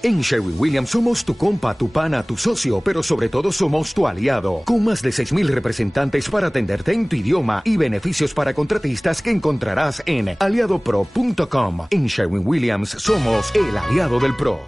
En Sherwin Williams somos tu compa, tu pana, tu socio, pero sobre todo somos tu aliado, con más de 6.000 representantes para atenderte en tu idioma y beneficios para contratistas que encontrarás en aliadopro.com. En Sherwin Williams somos el aliado del PRO.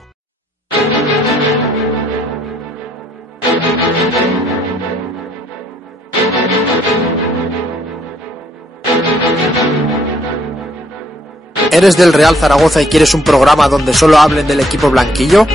¿Eres del Real Zaragoza y quieres un programa donde solo hablen del equipo blanquillo?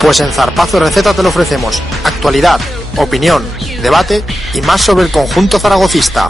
Pues en Zarpazo Receta te lo ofrecemos. Actualidad, opinión, debate y más sobre el conjunto zaragocista.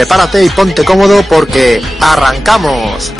Prepárate y ponte cómodo porque arrancamos.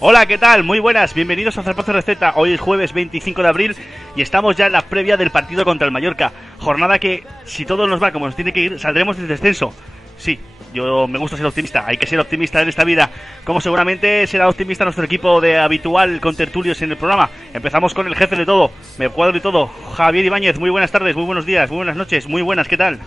Hola, ¿qué tal? Muy buenas, bienvenidos a Zarpazo Receta. Hoy es jueves 25 de abril y estamos ya en la previa del partido contra el Mallorca. Jornada que, si todo nos va como nos tiene que ir, saldremos del descenso. Sí, yo me gusta ser optimista, hay que ser optimista en esta vida, como seguramente será optimista nuestro equipo de habitual con tertulios en el programa. Empezamos con el jefe de todo, me cuadro y todo, Javier Ibáñez, muy buenas tardes, muy buenos días, muy buenas noches, muy buenas, ¿qué tal?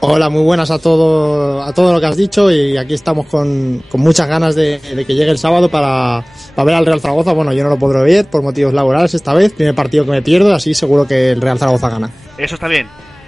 Hola, muy buenas a todo, a todo lo que has dicho y aquí estamos con, con muchas ganas de, de, que llegue el sábado para, para, ver al Real Zaragoza. Bueno, yo no lo podré ver por motivos laborales esta vez, primer partido que me pierdo, así seguro que el Real Zaragoza gana. Eso está bien,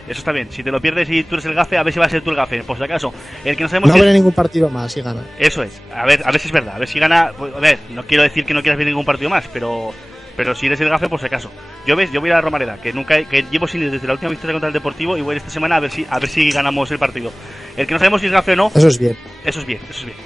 eso está bien. Si te lo pierdes y tú eres el gafe, a ver si va a ser tú el gafe. Por si acaso, el que no sabemos. No veré ningún partido más si gana. Eso es. A ver, a ver si es verdad. A ver si gana. Pues, a ver, no quiero decir que no quieras ver ningún partido más, pero. Pero si eres el gafe, por si acaso. Yo ves, yo voy a la Romareda, que nunca que llevo sin ir desde la última victoria contra el Deportivo y voy esta semana a ver si a ver si ganamos el partido. El que no sabemos si es gafe o no. Eso es bien. Eso es bien, eso es bien.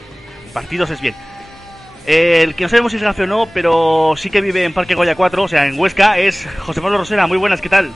Partidos es bien. El que no sabemos si es gafe o no, pero sí que vive en Parque Goya 4, o sea, en Huesca, es José Pablo Rosera. Muy buenas, ¿qué tal?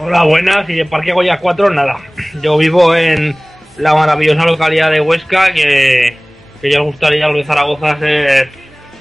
Hola, buenas. Y en Parque Goya 4, nada. Yo vivo en la maravillosa localidad de Huesca, que, que yo gustaría de Zaragoza ser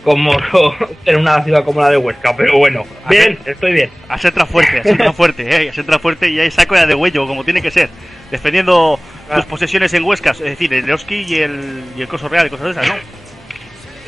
como en una ciudad como la de Huesca. Pero bueno, bien, estoy bien. A ser fuerte, a ser fuerte, eh, fuerte y ahí saco ya de huello, como tiene que ser. Defendiendo tus posesiones en Huesca, es decir, el Leoski y el, y el Coso Real y cosas de esas, ¿no?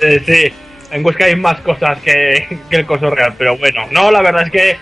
Eh, sí, en Huesca hay más cosas que, que el Coso Real, pero bueno, no, la verdad es que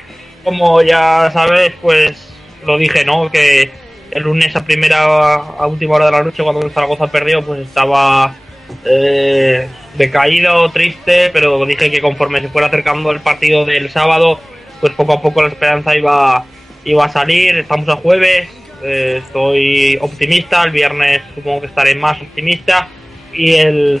como ya sabes, pues lo dije, ¿no? Que el lunes a primera, a última hora de la noche, cuando Zaragoza perdió, pues estaba eh, decaído, triste, pero dije que conforme se fuera acercando el partido del sábado, pues poco a poco la esperanza iba, iba a salir. Estamos a jueves, eh, estoy optimista, el viernes supongo que estaré más optimista y el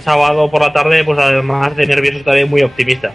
sábado por la tarde, pues además de nervioso, estaré muy optimista.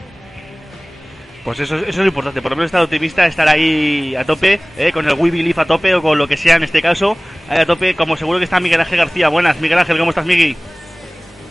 Pues eso, eso es lo importante, por lo menos estar optimista, estar ahí a tope, ¿eh? con el We Believe a tope o con lo que sea en este caso, ahí a tope, como seguro que está Miguel Ángel García. Buenas, Miguel Ángel, ¿cómo estás, Miguel?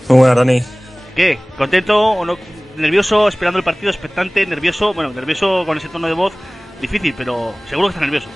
Muy buenas, Dani. ¿Qué? ¿Contento o no? ¿Nervioso, esperando el partido, expectante, nervioso? Bueno, nervioso con ese tono de voz, difícil, pero seguro que está nervioso.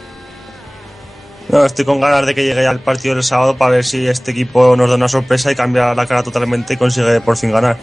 No, estoy con ganas de que llegue ya el partido del sábado para ver si este equipo nos da una sorpresa y cambia la cara totalmente y consigue por fin ganar.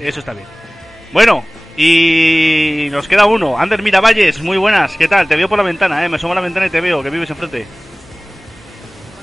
Eso está bien. Bueno, y nos queda uno. Ander Miravalles, muy buenas. ¿Qué tal? Te veo por la ventana, ¿eh? Me asomo a la ventana y te veo, que vives enfrente.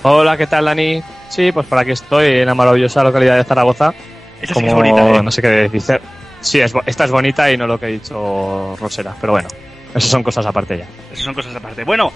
Hola, ¿qué tal, Dani? Sí, pues por aquí estoy, en la maravillosa localidad de Zaragoza. Esa Como, sí que es bonita, ¿eh? No sé qué decir. Sí, es, esta es bonita y no lo que he dicho Rosera, pero bueno, esas son cosas aparte ya. Esas son cosas aparte. Bueno,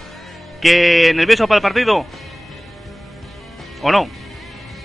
¿que nervioso para el partido? ¿O no?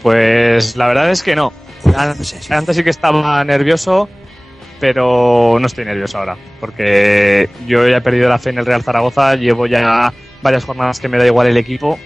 Pues la verdad es que no. Antes sí que estaba nervioso, pero no estoy nervioso ahora, porque yo ya he perdido la fe en el Real Zaragoza, llevo ya varias jornadas que me da igual el equipo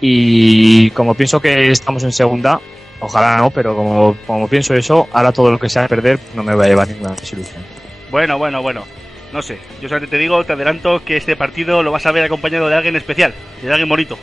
y como pienso que estamos en segunda, ojalá no, pero como, como pienso eso, ahora todo lo que sea perder no me va a llevar ninguna desilusión. Bueno, bueno, bueno. No sé, yo solamente te digo, te adelanto que este partido lo vas a ver acompañado de alguien especial, de alguien bonito.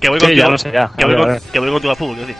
Que voy Sí, contigo, ya lo sé, ya. que A voy, a con- que voy contigo al fútbol, decir.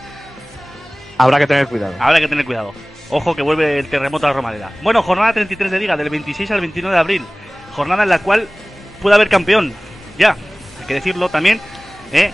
Habrá que tener cuidado. Habrá que tener cuidado. Ojo que vuelve el terremoto a Romareda. Bueno, jornada 33 de Liga, del 26 al 29 de abril. Jornada en la cual puede haber campeón. Ya, hay que decirlo también. ¿eh?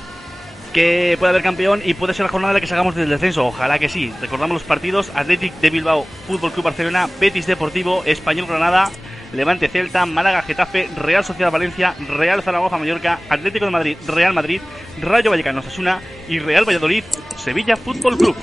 Que puede haber campeón y puede ser la jornada en la que salgamos del descenso. Ojalá que sí. Recordamos los partidos: Athletic de Bilbao, Fútbol Club Barcelona, Betis Deportivo, Español Granada, Levante Celta, Málaga Getafe, Real Sociedad Valencia, Real Zaragoza Mallorca, Atlético de Madrid, Real Madrid, Rayo Vallecano Osasuna y Real Valladolid, Sevilla Fútbol Club.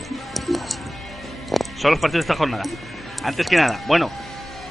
Son los partidos de esta jornada. Antes que nada, bueno,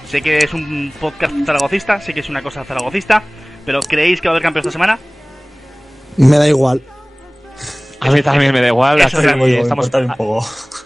sé que es un podcast zaragocista, sé que es una cosa zaragocista, pero ¿creéis que va a haber campeón esta semana? Me da igual. A mí también me da igual. Eso aquí es algo, estamos, Importa un poco.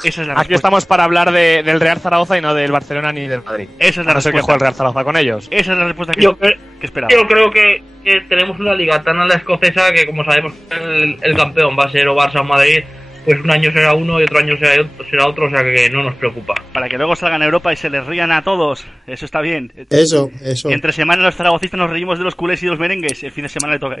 Esa es la aquí respuesta. estamos para hablar de- del Real Zaragoza y no del Barcelona ni del Madrid. Esa es la A no ser que respuesta. juegue el Real Zaragoza con ellos. Esa es la respuesta que, Yo, que esperaba. yo creo que, que tenemos una liga tan a la escocesa que, como sabemos, el, el campeón va a ser o Barça o Madrid. Pues un año será uno y otro año será otro, será otro, o sea que no nos preocupa. Para que luego salgan a Europa y se les rían a todos. Eso está bien. Eso, eso. Entre semana los zaragocistas nos reímos de los culés y de los merengues. El fin de semana le toca a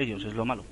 ellos, es lo malo.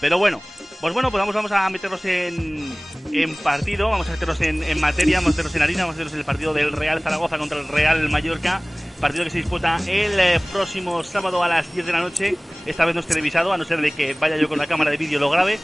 Pero bueno, pues bueno, pues vamos, vamos a meternos en, en partido, vamos a meternos en, en materia, vamos a meternos en harina, vamos a meternos en el partido del Real Zaragoza contra el Real Mallorca. Partido que se disputa el eh, próximo sábado a las 10 de la noche. Esta vez no es televisado, a no ser de que vaya yo con la cámara de vídeo y lo grabe.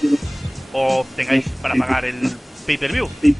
O tengáis para pagar el pay-per-view. Bueno,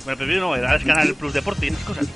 el pay-per-view no, es Canal Plus Deporte y esas cosas.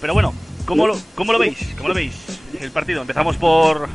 Pero bueno, ¿cómo lo, cómo lo veis? ¿Cómo lo veis el partido? Empezamos por,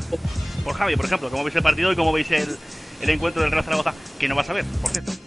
por Javi, por ejemplo. ¿Cómo veis el partido y cómo veis el, el encuentro del Real Zaragoza? Que no vas a ver, por cierto.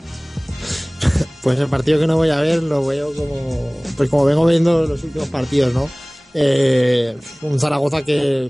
Pues el partido que no voy a ver lo veo como. Pues como vengo viendo los últimos partidos, ¿no? Eh, un Zaragoza que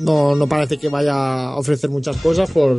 no, no parece que vaya a ofrecer muchas cosas, por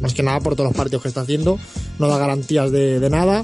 más que nada por todos los partidos que está haciendo. No da garantías de, nada.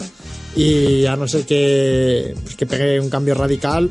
Y a no ser que, pues que pegue un cambio radical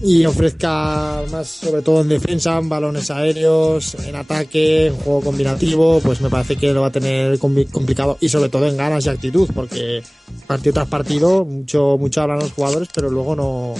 y ofrezca más, sobre todo en defensa, en balones aéreos, en ataque, en juego combinativo, pues me parece que lo va a tener compli- complicado y sobre todo en ganas y actitud, porque partido tras partido mucho mucho hablan los jugadores, pero luego no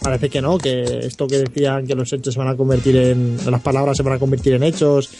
parece que no, que esto que decían que los hechos se van a convertir en las palabras se van a convertir en hechos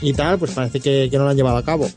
y tal, pues parece que, que no lo han llevado a cabo.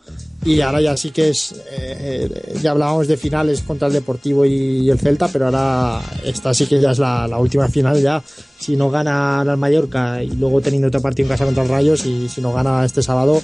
Y ahora ya sí que es, eh, eh, ya hablábamos de finales contra el Deportivo y, el Celta, pero ahora esta sí que ya es la, la última final ya. Si no gana el Mallorca y luego teniendo otro partido en casa contra el Rayos y si no gana este sábado,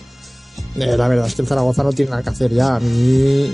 eh, la verdad es que el Zaragoza no tiene nada que hacer ya. A mí,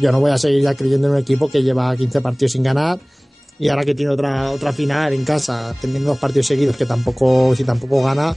yo no voy a seguir ya creyendo en un equipo que lleva 15 partidos sin ganar y ahora que tiene otra otra final en casa, teniendo dos partidos seguidos que tampoco, si tampoco gana,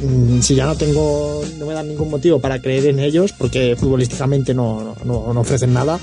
mm, si ya no tengo, no me dan ningún motivo para creer en ellos, porque futbolísticamente no, no, no ofrecen nada,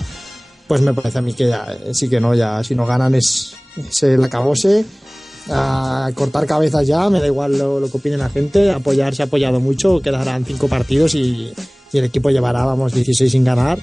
pues me parece a mí que ya, eh, sí que no, ya si no ganan es, es el acabose, a cortar cabezas ya, me da igual lo, lo que opine la gente, apoyar se ha apoyado mucho, quedarán cinco partidos y, y el equipo llevará, vamos, 16 sin ganar.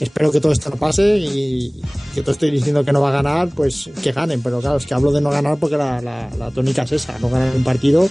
Espero que todo esto no pase y que todo estoy diciendo que no va a ganar, pues que ganen. Pero claro, es que hablo de no ganar porque la, la, tónica es esa, no ganan un partido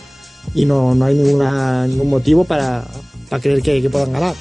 y no, no hay ninguna, ningún motivo para, para creer que, que puedan ganar.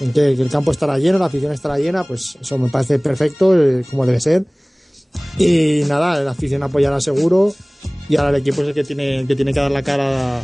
En que el campo estará lleno, la afición estará llena, pues eso me parece perfecto, eh, como debe ser. Y nada, la afición apoyará seguro y ahora el equipo es el que tiene, el que, tiene que dar la cara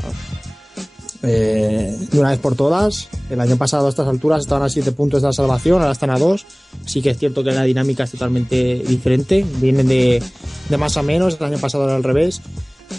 eh, de una vez por todas. El año pasado a estas alturas estaban a 7 puntos de la salvación, ahora están a 2. Sí que es cierto que la dinámica es totalmente diferente, vienen de, de más a menos, el año pasado era al revés.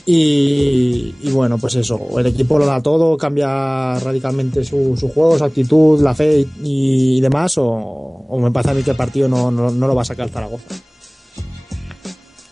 Y, bueno, pues eso, el equipo lo da todo, cambia radicalmente su, su juego, su actitud, la fe y, demás, o, me parece a mí que el partido no, no, no lo va a sacar Zaragoza.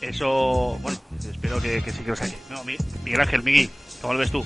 Eso, bueno, espero que, que sí que lo saque. Miguel Ángel, Miguel, ¿cómo lo ves tú?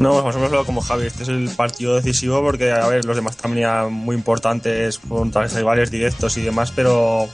No, más o menos lo como Javi. Este es el partido decisivo porque, a ver, los demás también eran muy importantes contra rivales directos y demás, pero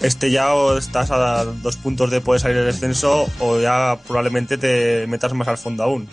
este ya o estás a dos puntos de poder salir del descenso o ya probablemente te metas más al fondo aún.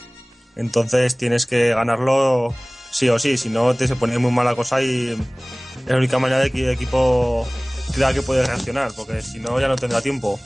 Entonces tienes que ganarlo sí o sí, si no te se pone muy mala cosa y es la única manera de que el equipo crea que puede reaccionar, porque si no ya no tendrá tiempo.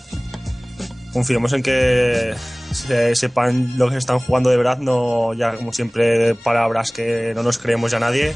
Confiemos en que se sepan lo que están jugando de verdad, no ya como siempre palabras que no nos creemos ya nadie,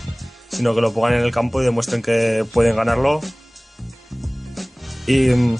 sino que lo pongan en el campo y demuestren que pueden ganarlo. Y mm,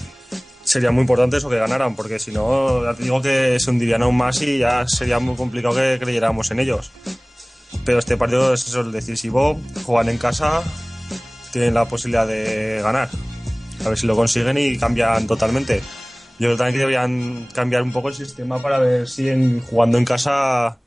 sería muy importante eso que ganaran, porque si no, ya te digo que se hundirían aún más y ya sería muy complicado que creyéramos en ellos. Pero este partido es eso, el decisivo. Juegan en casa, tienen la posibilidad de ganar. A ver si lo consiguen y cambian totalmente. Yo creo también que deberían cambiar un poco el sistema para ver si en, jugando en casa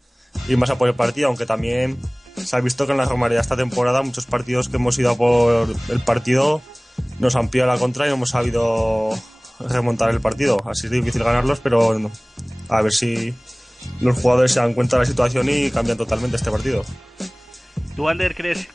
ir más a por el partido, aunque también se ha visto que en la romaría esta temporada muchos partidos que hemos ido a por el partido nos han pillado la contra y no hemos sabido remontar el partido. Así es difícil ganarlos, pero a ver si los jugadores se dan cuenta de la situación y cambian totalmente este partido. ¿Tú, Ander, crees?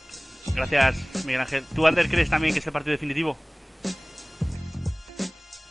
Gracias, Miguel Ángel. ¿Tú, Ander, crees también que es el partido definitivo?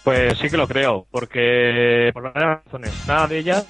Pues sí que lo creo, porque por varias razones. Nada de ellas,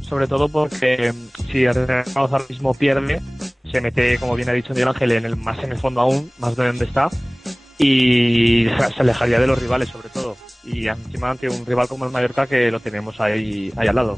sobre todo porque mm, si Zaragoza ahora mismo pierde, se mete, como bien ha dicho Miguel Ángel, en el, más en el fondo aún, más de donde está, y se alejaría de los rivales sobre todo. Y encima ante un rival como el Mallorca que lo tenemos ahí, ahí al lado.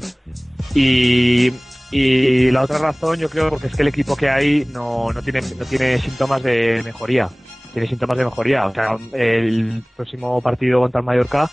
Y, y la otra razón yo creo porque es que el equipo que hay no, no, tiene, no tiene síntomas de mejoría tiene síntomas de mejoría. O sea, el próximo partido contra el Mallorca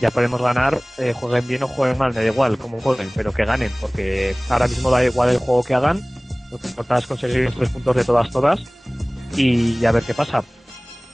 ya podemos ganar, eh, jueguen bien o jueguen mal, me da igual cómo jueguen, pero que ganen, porque ahora mismo da igual el juego que hagan, lo que importa es conseguir los tres puntos de todas, todas, y a ver qué pasa.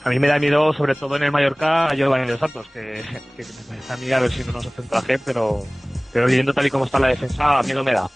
A mí me da miedo, sobre todo en el Mallorca, a Giovanni de Santos, que, que me parece a mí a ver si no nos hace un traje, pero, pero viendo tal y como está la defensa, miedo me da.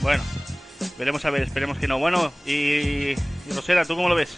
Bueno, veremos a ver, esperemos que no. Bueno, y, y Rosera, ¿tú cómo lo ves?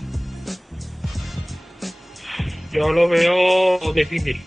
Yo lo veo difícil.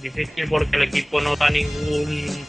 Difícil porque el equipo no da ningún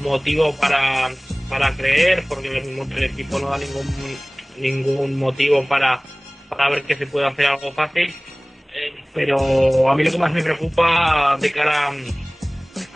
motivo para, para creer, porque el, equipo no da ningún ningún motivo para, para ver que se puede hacer algo fácil. Eh, pero a mí lo que más me preocupa de cara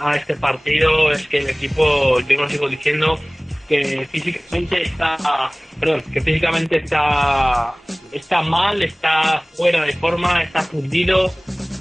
a este partido es que el equipo, yo lo sigo diciendo, que físicamente está, perdón, que físicamente está, está mal, está fuera de forma, está fundido,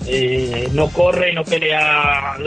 eh, no corre, no pelea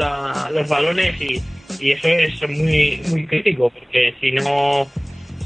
los balones y, eso es muy, muy crítico porque si no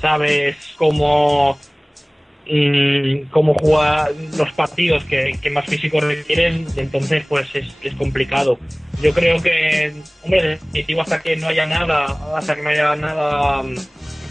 sabes cómo mm, cómo jugar los partidos que, más físico requieren, entonces pues es, complicado. Yo creo que, hombre, definitivo hasta que no haya nada, hasta que no haya nada,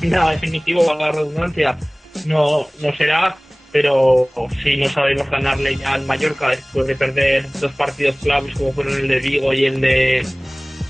nada definitivo, a la redundancia, no, no será, pero si no sabemos ganarle al Mallorca después de perder dos partidos claves como fueron el de Vigo y el de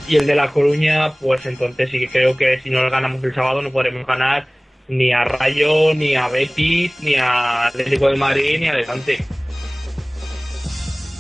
y el de La Coruña, pues entonces sí que creo que si no ganamos el sábado no podremos ganar ni a Rayo, ni a Betis, ni a Atlético de Madrid, ni a Levante.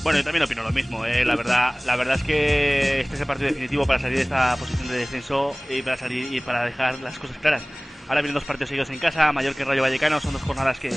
Bueno, yo también opino lo mismo. ¿eh? La verdad, la verdad es que este es el partido definitivo para salir de esta posición de descenso y para salir y para dejar las cosas claras. Ahora vienen dos partidos seguidos en casa, Mallorca y Rayo Vallecano, son dos jornadas que,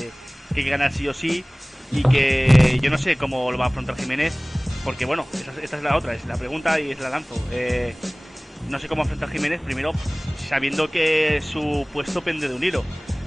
que hay que ganar sí o sí y que yo no sé cómo lo va a afrontar Jiménez, porque bueno, esta, es la otra, es la pregunta y es la lanzo. Eh, no sé cómo afrontar Jiménez, primero sabiendo que su puesto pende de un hilo,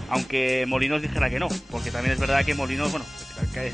aunque Molinos dijera que no, porque también es verdad que Molinos, bueno,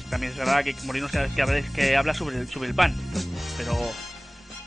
también es verdad que Molinos cada vez que habla, que habla sobre, el, sobre el pan, pero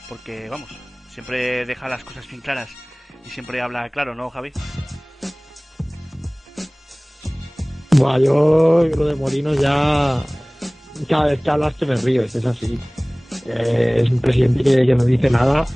porque vamos, siempre deja las cosas bien claras y siempre habla claro, ¿no, Javi? Bueno, yo lo de Molinos ya cada vez que hablas te me río, es así. Eh, es un presidente que, no dice nada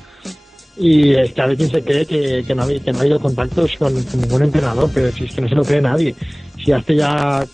y es que a veces se cree que, que, no, ha, que no ha habido contactos con, ningún entrenador, pero si es que no se lo cree nadie. Si hace ya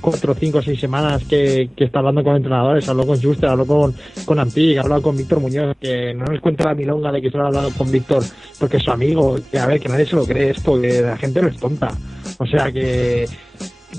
cuatro, cinco, seis semanas que, que está hablando con entrenadores, habló con Juster, habló con, con Antig, habló con Víctor Muñoz, que no nos cuenta la milonga de que solo ha hablado con Víctor porque es su amigo, que a ver, que nadie se lo cree esto, que la gente no es tonta. O sea que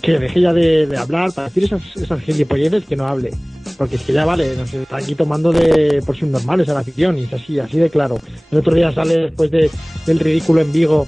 que deje ya de, hablar para decir esas, esas gilipolleces que no hable. Porque es que ya vale, nos está aquí tomando de por normales a la afición y es así, así de claro. El otro día sale después de, del ridículo en Vigo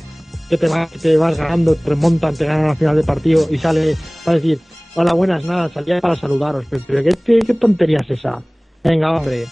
que te, vas, te vas ganando, te remontan, te ganan al final del partido y sale para decir, hola, buenas, nada, salía para saludaros. Pero, ¿qué, qué, tontería es esa? Venga, hombre.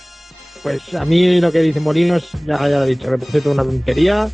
Pues a mí lo que dice Molinos, ya, lo he dicho, representa una tontería,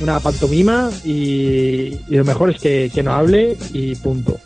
una pantomima y, lo mejor es que, no hable y punto.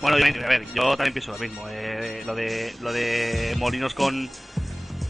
Bueno, a ver, yo también pienso lo mismo. Eh, lo de lo de Molinos con,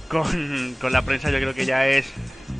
con, con la prensa yo creo que ya es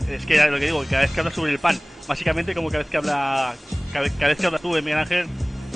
es que ya lo que digo, cada vez que habla sobre el pan, básicamente como cada vez que habla cada vez, que hablas tú, Miguel Ángel,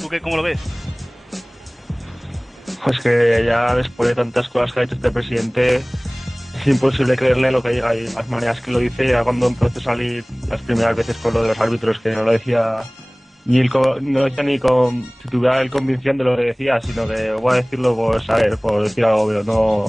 ¿tú qué, cómo lo ves? Pues que ya después de tantas cosas que ha hecho este presidente, es imposible creerle lo que diga y las maneras que lo dice. Ya cuando empezó a salir las primeras veces con lo de los árbitros que no lo decía ni el no lo decía ni con si tuviera el convicción de lo que decía sino que voy a decirlo por saber por decir algo pero no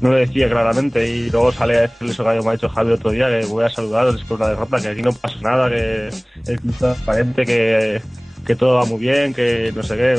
no lo decía claramente. Y luego sale a decirle eso que me ha dicho Javi otro día que voy a saludar después de la derrota que aquí no pasa nada que el club está transparente que todo va muy bien que no sé qué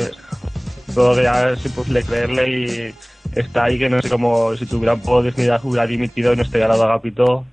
todo que ya es imposible creerle y está ahí que no sé cómo si tuviera un poco de dignidad hubiera dimitido y no estaría al lado de Agapito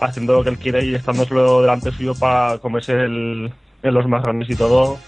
haciendo lo que él quiere y estando solo delante suyo para comerse el, en los marrones y todo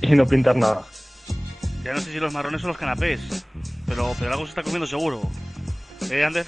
y no pintar nada. Ya no sé si los marrones son los canapés, pero, pero algo se está comiendo seguro. ¿Eh, Ander?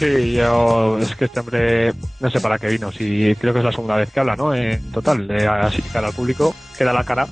Sí, yo, es que este hombre no sé para qué vino. Si creo que es la segunda vez que habla, ¿no? En total, de así cara al público, que da la cara.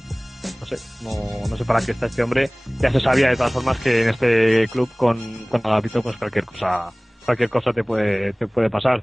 No sé, no, no sé para qué está este hombre. Ya se sabía de todas formas que en este club con, con Agapito, pues cualquier cosa, cualquier cosa te puede, te puede pasar.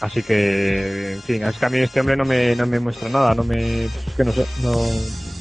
Así que, en fin, es que a mí este hombre no me, no me muestra nada, no me, es que no sé, no,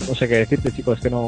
no sé qué decirte, chicos, es que no,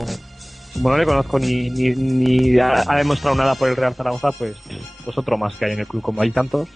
como no le conozco ni, ni, ni ha, ha demostrado nada por el Real Zaragoza, pues, pues otro más que hay en el club, como hay tantos.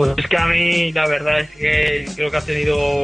Pues es que a mí la verdad es que creo que ha tenido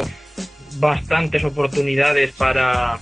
bastantes oportunidades para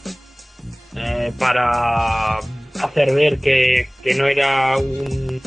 eh, para hacer ver que, que no era un,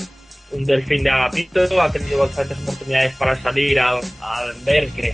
delfín de agapito, ha tenido bastantes oportunidades para salir a, a ver que,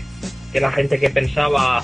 que la gente que pensaba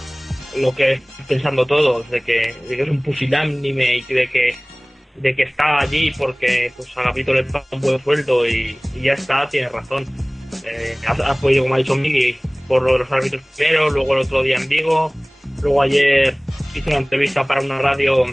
lo que pensando todos, de que, de que es un pusilánime y de que de que está allí porque pues Agapito le paga un buen sueldo y ya está, tiene razón. Eh, ha, ha podido, como ha dicho Miguel, por lo de los árbitros primero, luego el otro día en Vigo, luego ayer hizo una entrevista para una radio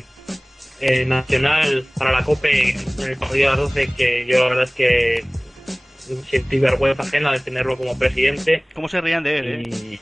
eh, nacional, para la COPE, en el partido de las 12, que yo la verdad es que sentí vergüenza ajena de tenerlo como presidente. ¿Cómo se rían de él, eh?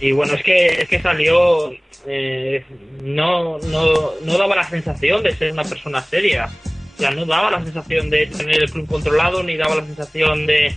Y, y bueno, es que, es que salió, eh, no, no, no daba la sensación de ser una persona seria. O sea, no daba la sensación de tener el club controlado, ni daba la sensación de,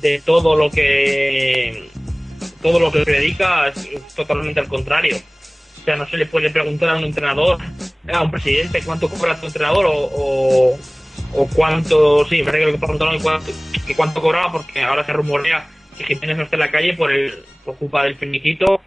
de todo lo que todo lo que predica es, totalmente al contrario. O sea, no se le puede preguntar a un entrenador, a un presidente, cuánto cobra tu entrenador o, o, cuánto, sí, me que preguntaron cuánto, que cuánto cobraba porque ahora se rumorea que Jiménez no está en la calle por el por culpa del finiquito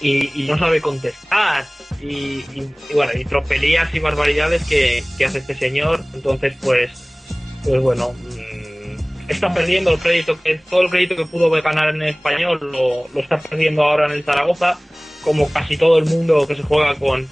y, no sabe contestar. Y, bueno y tropelías y barbaridades que, que hace este señor. Entonces pues pues bueno está perdiendo el crédito que todo el crédito que pudo ganar en español lo, lo está perdiendo ahora en el Zaragoza como casi todo el mundo que se juega con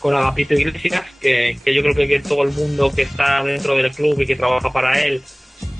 con Agapito Iglesias que, que yo creo que, todo el mundo que está dentro del club y que trabaja para él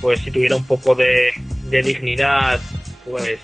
pues si tuviera un poco de, de dignidad pues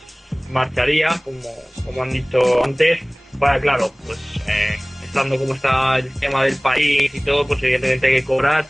marcharía como, como han dicho antes. Para claro pues eh, estando como está el tema del país y todo pues evidentemente hay que cobrar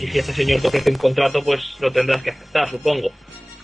y si este señor te ofrece un contrato pues lo tendrás que aceptar supongo.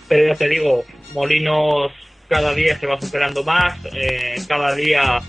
Pero ya te digo Molinos cada día se va superando más eh, cada día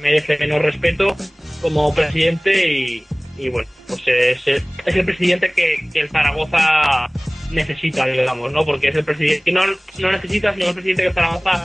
merece menos respeto como presidente y, y bueno pues es, el- es el presidente que, que el Zaragoza necesita digamos no porque es el presidente que no, no necesita sino el presidente que Zaragoza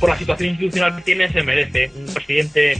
por la situación institucional que tiene se merece. Un presidente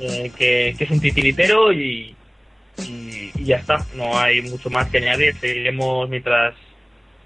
eh, que, que es un titiritero y, y, ya está no hay mucho más que añadir seguiremos mientras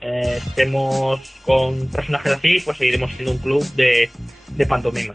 eh, estemos con personajes así pues seguiremos siendo un club de, de pantomima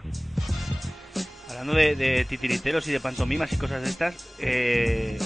Hablando de, titiriteros y de pantomimas y cosas de estas, eh,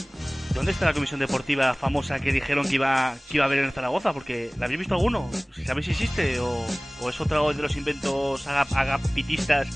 ¿dónde está la comisión deportiva famosa que dijeron que iba, que iba a haber en Zaragoza? Porque ¿la habéis visto alguno? ¿Sabéis si existe? ¿O, o es otro de los inventos aga- agapitistas?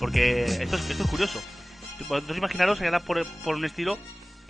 Porque esto es, esto es curioso. Vosotros imaginaros era por, por un estilo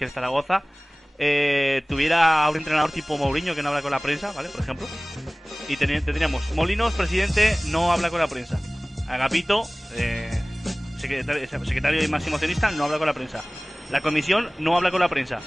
que Zaragoza eh, tuviera un entrenador tipo Mourinho que no habla con la prensa, ¿vale? Por ejemplo. Y tendríamos Molinos, presidente, no habla con la prensa. Agapito, eh, secretario, y máximo accionista, no habla con la prensa. La comisión no habla con la prensa.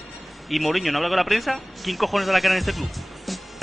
Y Mourinho no habla con la prensa. ¿Quién cojones da la cara en este club?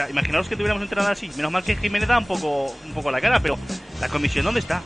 O imaginaos que tuviéramos un entrenador así. Menos mal que Jiménez da un poco, un poco la cara, pero la comisión ¿dónde está?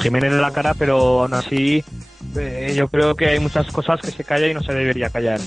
Jiménez en la cara, pero aún así eh, yo creo que hay muchas cosas que se calla y no se debería callar.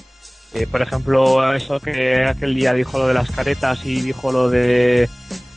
Eh, por ejemplo, eso que aquel día dijo lo de las caretas y dijo lo de...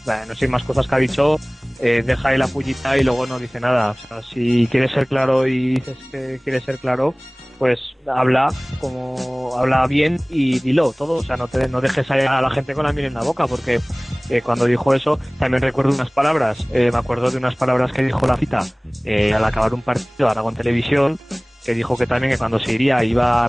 Bueno, no sé, más cosas que ha dicho, eh, deja ahí la pullita y luego no dice nada. O sea, si quieres ser claro y dices que quieres ser claro, pues habla como habla bien y dilo todo, o sea, no te no dejes a la gente con la miel en la boca, porque eh, cuando dijo eso también recuerdo unas palabras, eh, me acuerdo de unas palabras que dijo la cita eh, al acabar un partido de Aragón Televisión, que dijo que también que cuando se iría iba a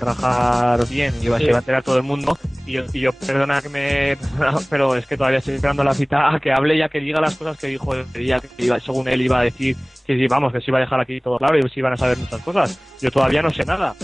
rajar bien, iba, se iba a enterar todo el mundo, y yo, y yo perdona que me, pero es que todavía estoy esperando la cita a que hable ya que diga las cosas que dijo el día que iba, según él iba a decir que vamos, que se iba a dejar aquí todo claro y se iban a saber muchas cosas. Yo todavía no sé nada.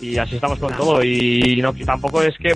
Y así estamos con todo. Y no, y tampoco es que,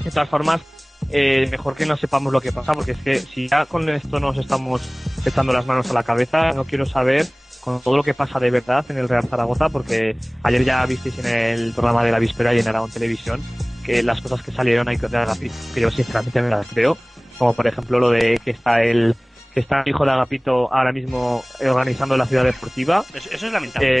de todas formas, eh, mejor que no sepamos lo que pasa, porque es que si ya con esto nos estamos echando las manos a la cabeza, no quiero saber con todo lo que pasa de verdad en el Real Zaragoza, porque ayer ya visteis en el programa de la víspera y en Aragón Televisión que las cosas que salieron hay que yo sinceramente me las creo, como por ejemplo lo de que está el está el hijo de Agapito ahora mismo organizando la ciudad deportiva. Eso, eso es lamentable.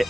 Eh,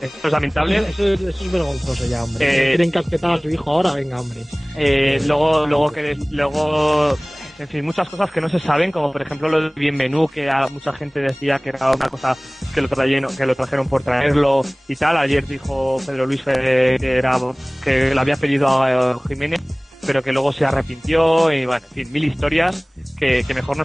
esto es lamentable. Eso, es- eso es vergonzoso ya, hombre. Eh, Quieren casquetar a su hijo ahora, venga, hombre. Eh, luego, luego que luego, en fin, muchas cosas que no se saben, como por ejemplo lo de Bienvenú, que a mucha gente decía que era una cosa que lo trajeron, que lo trajeron por traerlo y tal. Ayer dijo Pedro Luis Fe- que era que le había pedido a eh, Jiménez, pero que luego se arrepintió y bueno, en fin, mil historias que, que mejor no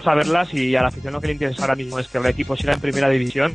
saberlas y a la afición lo que le interesa ahora mismo es que el equipo siga en primera división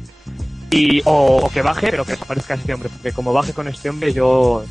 y o, o que baje, pero que desaparezca este hombre, porque como baje con este hombre yo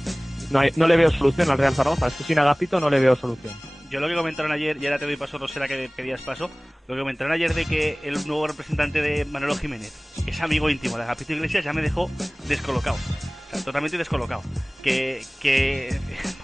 no, hay- no le veo solución al Real Zaragoza. Es que sin Agapito no le veo solución. Yo lo que comentaron ayer, y ahora te doy paso, Rosera, que pedías paso, lo que comentaron ayer de que el nuevo representante de Manolo Jiménez es amigo íntimo de Agapito Iglesias ya me dejó descolocado. Totalmente descolocado. Que, que,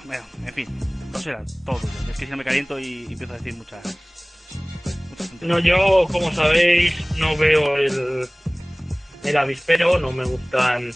bueno, en fin, Rosera, todo tuyo. Es que si no me caliento y, empiezo a decir muchas... muchas. No, yo, como sabéis, no veo el, el avispero, no me gustan.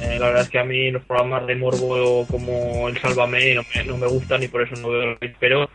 eh, la verdad es que a mí los programas de Morbo como el Sálvame no me, no me gustan y por eso no veo el avispero.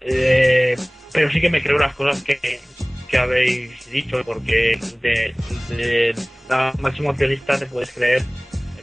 Eh, pero sí que me creo las cosas que, que habéis dicho, porque de, la máxima accionista te puedes creer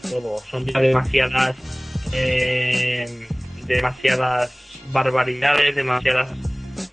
todo. Son ya demasiadas, eh, demasiadas barbaridades, demasiadas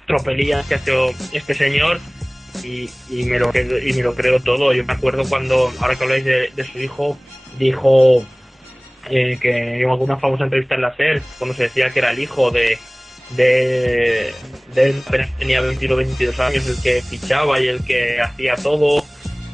tropelías que ha hecho este señor y, me lo y me lo creo todo. Yo me acuerdo cuando, ahora que habláis de, su hijo, dijo eh, que en alguna famosa entrevista en la SER, cuando se decía que era el hijo de de, él apenas tenía 21 22 años el que fichaba y el que hacía todo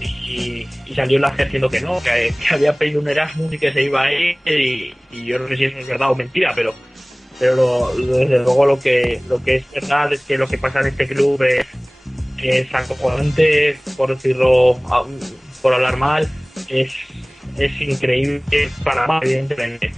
y, y salió la SER diciendo que no, que, había pedido un Erasmus y que se iba a ir y, yo no sé si eso es verdad o mentira, pero pero lo- desde luego lo que lo que es verdad es que lo que pasa en este club es, es acojonante por decirlo por hablar mal es es increíble para mal evidentemente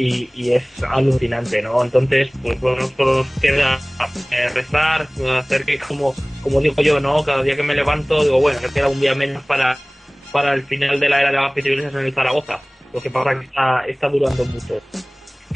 y, y es alucinante no entonces pues bueno solo nos queda eh, rezar hacer que como como digo yo no cada día que me levanto digo bueno queda un día menos para para el final de la era de las Iglesias en el Zaragoza lo que pasa que está está durando mucho.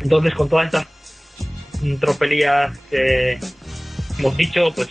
Entonces con todas estas tropelías que hemos dicho, pues,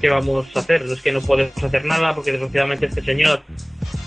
¿qué vamos a hacer? Es que no podemos hacer nada porque desgraciadamente este señor,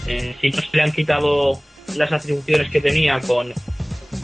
eh, si no se le han quitado las atribuciones que tenía con,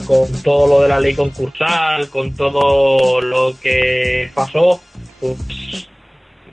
con todo lo de la ley concursal, con todo lo que pasó, pues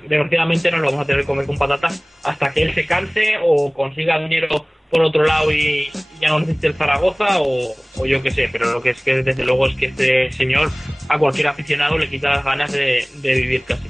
desgraciadamente nos lo vamos a tener que comer con patatas hasta que él se canse o consiga dinero por otro lado y ya no necesite el Zaragoza o, yo qué sé, pero lo que es que desde luego es que este señor a cualquier aficionado le quita las ganas de vivir casi.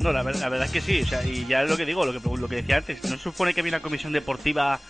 No, la, ver- la verdad es que sí, o sea, y ya es lo que digo, lo que, lo que decía antes, no supone que había una comisión deportiva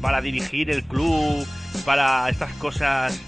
para dirigir el club, para estas cosas,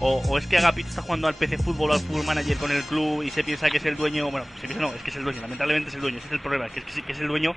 o, o es que Agapito está jugando al PC Fútbol o al Fútbol Manager con el club y se piensa que es el dueño, bueno, se piensa no, es que es el dueño, lamentablemente es el dueño, ese es el problema, es que, es que es el dueño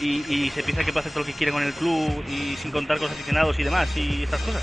y, y se piensa que puede hacer todo lo que quiere con el club y sin contar con los aficionados y demás y estas cosas.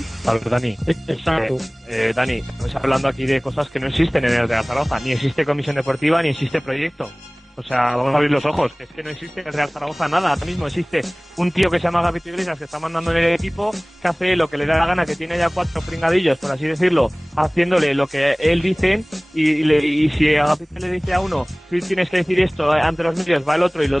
A ver, Dani. Exacto. Eh, Dani, estamos hablando aquí de cosas que no existen en el Real Zaragoza. Ni existe comisión deportiva, ni existe proyecto. O sea, vamos a abrir los ojos. Es que no existe en el Real Zaragoza nada. Ahora mismo existe un tío que se llama Gavito Iglesias que está mandando en el equipo, que hace lo que le da la gana, que tiene ya cuatro pringadillos, por así decirlo, haciéndole lo que él dice. Y, y y si Agapito le dice a uno, tú tienes que decir esto ante los medios, va el otro y lo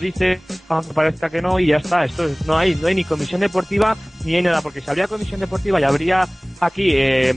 dice, aunque parezca que no, y ya está. Esto es- no hay, no hay ni comisión deportiva ni hay nada, porque si habría comisión deportiva y habría aquí, eh,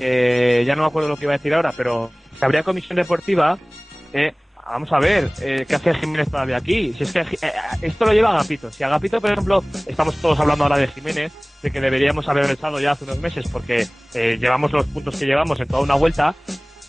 eh, ya no me acuerdo lo que iba a decir ahora, pero si habría comisión deportiva, eh, vamos a ver, eh, ¿qué hace Jiménez todavía aquí? Si es que eh, esto lo lleva Agapito. Si Agapito, por ejemplo, estamos todos hablando ahora de Jiménez, de que deberíamos haber echado ya hace unos meses porque eh, llevamos los puntos que llevamos en toda una vuelta.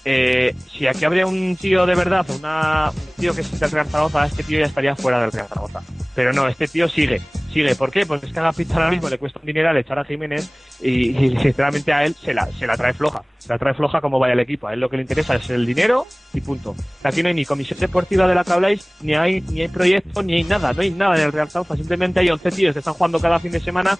Eh, si aquí habría un tío de verdad, una, un tío que es del Real Zaragoza, este tío ya estaría fuera del Real Zaragoza. Pero no, este tío sigue, sigue. ¿Por qué? Porque es que a Agapito ahora mismo le cuesta un dineral echar a Jiménez y, y, sinceramente a él se la, se la trae floja. Se la trae floja como vaya el equipo. A él lo que le interesa es el dinero y punto. Aquí no hay ni comisión deportiva de la que habláis, ni hay, ni hay proyecto, ni hay nada. No hay nada en el Real Zaragoza. Simplemente hay 11 tíos que están jugando cada fin de semana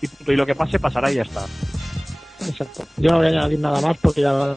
y punto. Y lo que pase pasará y ya está. Exacto. Yo no voy a añadir nada más porque ya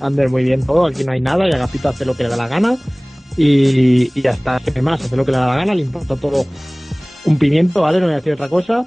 Ander muy bien todo. Aquí no hay nada y Agapito hace lo que le da la gana. Y, ya está. ¿Qué más? Hace lo que le da la gana, le importa todo un pimiento, ¿vale? No voy a decir otra cosa.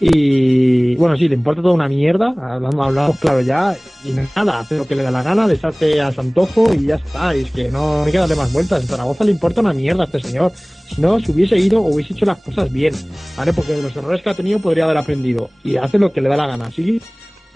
Y bueno, sí, le importa toda una mierda, hablamos, hablamos claro ya, y nada, hace lo que le da la gana, deshace a su antojo y ya está, y es que no me quedan más vueltas, a Zaragoza le importa una mierda a este señor, si no, se hubiese ido o hubiese hecho las cosas bien, ¿vale? Porque de los errores que ha tenido podría haber aprendido, y hace lo que le da la gana, así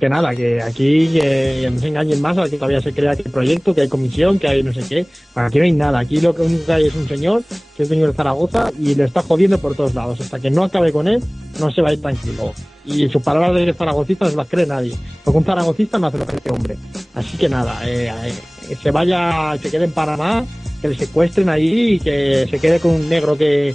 que nada, que aquí que no se engañen más a que todavía se crea que hay proyecto, que hay comisión, que hay no sé qué. Aquí no hay nada. Aquí lo que único que hay es un señor, que es dueño de Zaragoza, y le está jodiendo por todos lados. Hasta que no acabe con él, no se va a ir tranquilo. Y sus palabras de zaragocista no las cree nadie. Porque un zaragocista no hace lo que este hombre. Así que nada, eh, eh, se vaya, se quede en Panamá, que le secuestren ahí y que se quede con un negro que,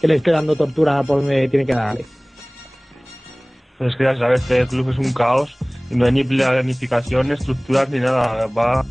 que le esté dando tortura por donde tiene que darle. Pues es que ya sabes, este club es un caos y no hay ni planificación, estructuras ni nada. Va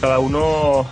cada uno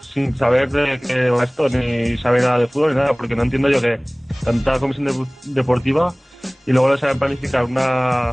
sin saber de qué va esto, ni sabe nada de fútbol ni nada, porque no entiendo yo que tanta comisión de- deportiva y luego no saben planificar una,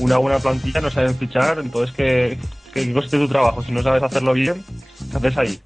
una buena plantilla, no saben fichar, entonces que, que tu trabajo. Si no sabes hacerlo bien, ¿qué haces ahí?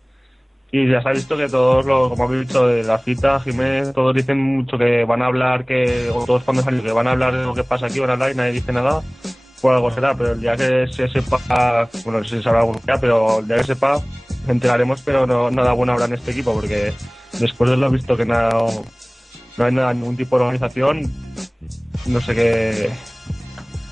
Y ya se ha visto que todos, lo, como habéis dicho, de la cita, Jiménez, todos dicen mucho que van a hablar, que, o todos cuando salen, que van a hablar de lo que pasa aquí, van a hablar y nadie dice nada, por algo será, pero el día que se sepa, bueno, no sé si sabrá algún día, pero el día que sepa, enteraremos, pero no, nada bueno habrá en este equipo, porque después de lo visto que nada, no hay nada, ningún tipo de organización, no sé qué,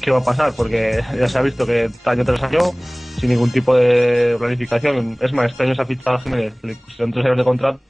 qué va a pasar, porque ya se ha visto que año tras año, sin ningún tipo de planificación, es más, este año se ha fichado a Jiménez, le pusieron tres años de contrato,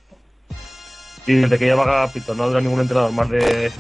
y desde que lleva Agapito no dura ningún entrenador más de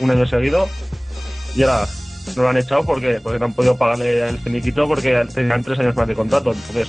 un año seguido, y ahora no lo han echado porque, porque no han podido pagarle el finiquito porque tenían tres años más de contrato, entonces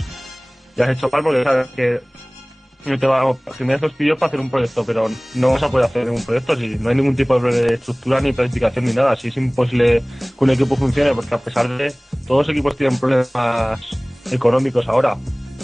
ya has hecho mal porque sabes que no te va, Jiménez los pidió para hacer un proyecto, pero no a poder hacer ningún proyecto si no hay ningún tipo de estructura ni planificación ni nada. Así es imposible que un equipo funcione porque a pesar de todos los equipos tienen problemas económicos ahora.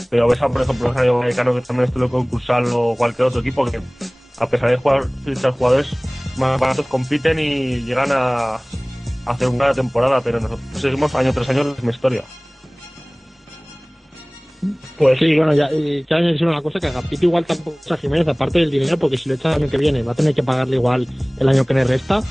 Pero ves a, por ejemplo, el Rayo Vallecano que también estuvo concursal o cualquier otro equipo que a pesar de jugar fichar jugadores más baratos compiten y llegan a, hacer una temporada, pero nosotros seguimos año tras año la misma historia. Pues sí, bueno, ya, y quiero añadir una cosa, que Agapito igual tampoco echa a Jiménez, aparte del dinero, porque si lo echa el año que viene, va a tener que pagarle igual el año que le resta,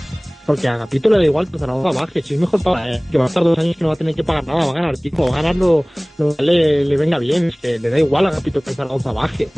porque a Agapito le da igual que Zaragoza baje, si es mejor para él, que va a estar dos años que no va a tener que pagar nada, va a ganar tipo, va a ganar lo, que le, venga bien, es que le da igual a Agapito que Zaragoza baje,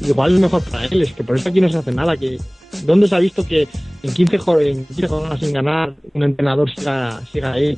igual es mejor para él, es que por eso aquí no se hace nada, que ¿dónde se ha visto que en 15, jor- en 15 jornadas sin ganar un entrenador siga, siga ahí?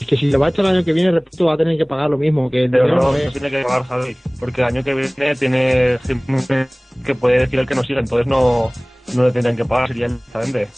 Es que si lo va a echar el año que viene, repito, va a tener que pagar lo mismo, que el Pero dinero no, no no es. tiene que pagar Javi, porque el año que viene tiene Jiménez que puede decir el que no siga, entonces no, no le tendrían que pagar, sería directamente.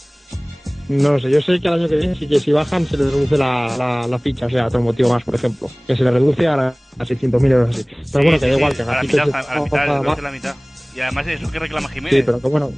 No lo sé, yo sé que el año que viene sí que si bajan se les reduce la, la, la ficha, o sea, otro motivo más, por ejemplo, que se le reduce a, la- a 600.000 euros así. Pero Sí, bueno, sí, que da sí, igual, que a la mitad, se- a la mitad, reduce la mitad. Y además es lo que reclama Jiménez. Sí, pero que bueno,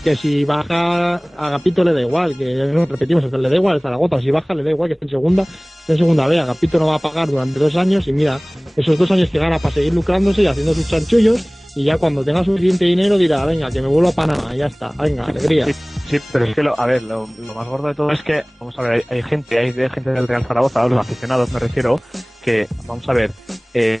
que si baja a Gapito le da igual, que repetimos, le da igual Zaragoza, si baja le da igual que esté en segunda, esté en segunda B, Agapito no va a pagar durante dos años y mira, esos dos años que gana para seguir lucrándose y haciendo sus chanchullos y ya cuando tenga suficiente dinero dirá, venga, que me vuelvo a Panamá, y ya está, venga, alegría. Sí, sí, pero es que, lo, a ver, lo, lo más gordo de todo es que, vamos a ver, hay, hay gente, hay de gente del Real Zaragoza, los aficionados me refiero, que, vamos a ver, eh,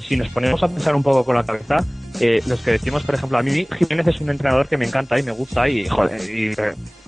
si nos ponemos a pensar un poco con la cabeza, eh, los que decimos, por ejemplo, a mí Jiménez es un entrenador que me encanta y me gusta y, joder, y,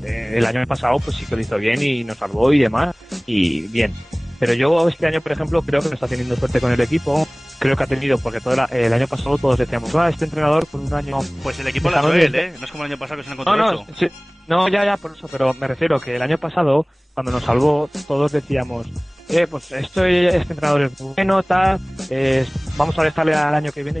eh, el año pasado pues sí que lo hizo bien y nos salvó y demás, y bien. Pero yo este año, por ejemplo, creo que no está teniendo suerte con el equipo, creo que ha tenido, porque todo la- el año pasado todos decíamos, ah, este entrenador con un año Pues el equipo hecho él. ¿eh? No es como el año pasado que se lo no, encontró no, sí. no, ya, ya, por eso, pero me refiero que el año pasado, cuando nos salvó, todos decíamos, eh, pues estoy, este entrenador es bueno, tal, eh, vamos a dejarle al año que viene,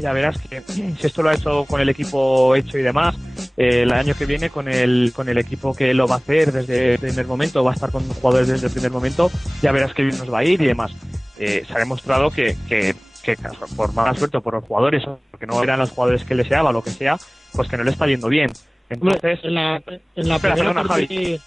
ya verás que si esto lo ha hecho con el equipo hecho y demás, eh, el año que viene con el, con el equipo que lo va a hacer desde el primer momento, va a estar con jugadores desde el primer momento, ya verás que bien nos va a ir y demás. Eh, se ha demostrado que, que, que por mala suerte por los jugadores, porque no eran los jugadores que él deseaba lo que sea, pues que no le está yendo bien. Entonces, en la, en la primera Javi.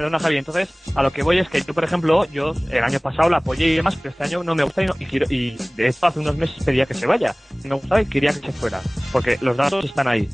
Perdona, Javi. Entonces, a lo que voy es que yo, por ejemplo, yo el año pasado la apoyé y demás, pero este año no me gusta y, no- y quiero, y de esto hace unos meses pedía que se vaya. No me gustaba y quería que se fuera, porque los datos están ahí.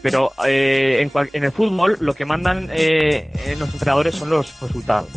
Pero eh, en, cual- en el fútbol lo que mandan eh, los entrenadores son los resultados.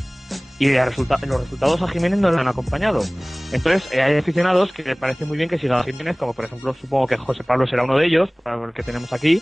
Y los resultados a Jiménez no le han acompañado. Entonces, eh, hay aficionados que le parece muy bien que siga a Jiménez, como por ejemplo, supongo que José Pablo será uno de ellos, el que tenemos aquí.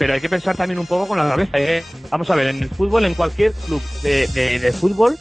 Pero hay que pensar también un poco con la cabeza. ¿eh? Vamos a ver, en el fútbol, en cualquier club de, de- de fútbol,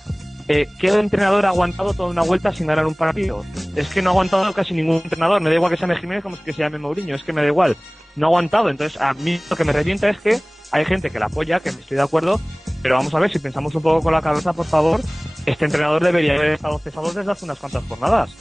eh, ¿qué entrenador ha aguantado toda una vuelta sin ganar un partido? Es que no ha aguantado casi ningún entrenador. Me da igual que se llame Jiménez como que se llame Mourinho. Es que me da igual. No ha aguantado. Entonces, a mí lo que me revienta es que hay gente que la apoya, que estoy de acuerdo, pero vamos a ver, si pensamos un poco con la cabeza, por favor, este entrenador debería haber estado cesado desde hace unas cuantas jornadas.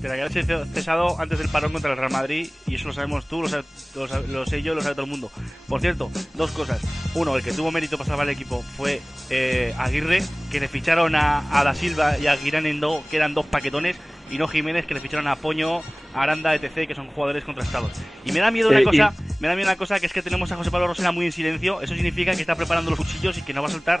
Tendría que haberse cesado antes del parón contra el Real Madrid y eso lo sabemos tú, lo, sabe- lo sabe- lo sé yo, lo sabe todo el mundo. Por cierto, dos cosas. Uno, el que tuvo mérito para salvar el equipo fue eh, Aguirre, que le ficharon a, a Da Silva y a Guiranendo, que eran dos paquetones, y no Jiménez, que le ficharon a Poño, a Aranda, etc., que son jugadores contrastados. Y me da miedo una Eh, y- cosa, me da miedo una cosa, que es que tenemos a José Pablo Rosena muy en silencio. Eso significa que está preparando los cuchillos y que no va a soltar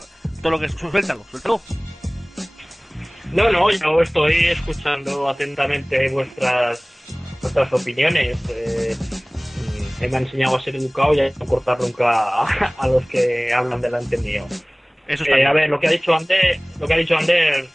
todo lo que... Suéltalo, suéltalo. No, no, yo estoy escuchando atentamente vuestras vuestras opiniones. Eh, me ha enseñado a ser educado y a no cortar nunca a, a los que hablan delante mío. Eso está Eh, a ver, lo que ha dicho Ander, lo que ha dicho Ander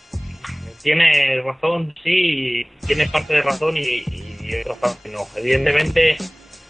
tiene razón, sí, tiene parte de razón y, y otra parte no. Evidentemente,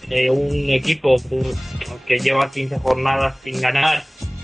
eh, un equipo que lleva 15 jornadas sin ganar,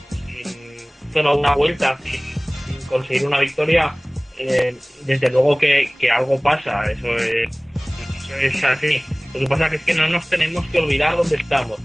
sin solo una vuelta, sin, sin conseguir una victoria, eh, desde luego que, que algo pasa, eso es, eso es así. Lo que pasa es que no nos tenemos que olvidar dónde estamos.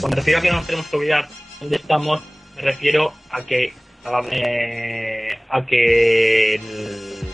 Cuando refiero a que no nos tenemos que olvidar dónde estamos, me refiero a que a, eh, que el,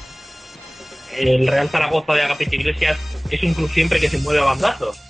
el Real Zaragoza de Agapito Iglesias es un club siempre que se mueve a bandazos.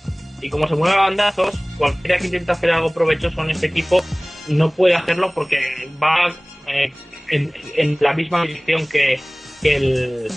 Y como se mueve a bandazos, cualquiera que intenta hacer algo provechoso en este equipo no puede hacerlo porque va eh, en, la misma dirección que, que, el,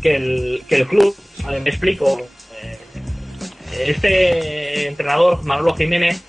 que, el, que el club. Me explico. Eh, este entrenador, Manolo Jiménez,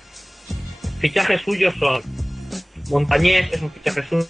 fichajes suyos son Montañés es un fichaje suyo,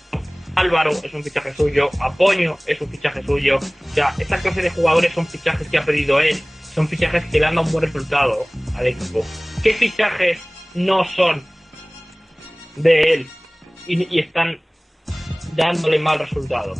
Álvaro es un fichaje suyo, Apoño es un fichaje suyo. O sea, esta clase de jugadores son fichajes que ha pedido él, son fichajes que le han dado un buen resultado al equipo. ¿Qué fichajes no son de él y, y están dándole mal resultado?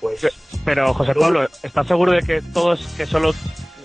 Pues Pero, José Pablo, ¿estás seguro de que todos, que solo...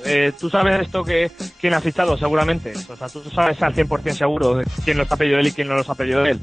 eh, tú sabes esto que quién ha fichado seguramente? O sea, tú sabes al 100% seguro de quién los ha pedido él y quién no los ha pedido él.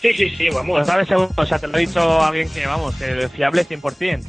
sí, sí, sí, vamos. Lo sabes seguro, o sea, te lo ha dicho alguien que, vamos, que es fiable 100%.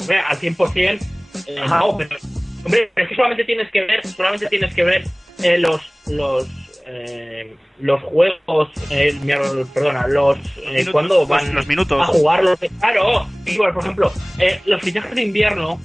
Hombre, al 100%, eh, Ajá. no, pero, hombre, es que solamente tienes que ver, solamente tienes que ver eh, los, los, eh, los juegos, eh, mira, perdona, los, eh, Minutos, cuando van los minutos. a jugar los, claro, igual, por ejemplo, eh, los fichajes de invierno,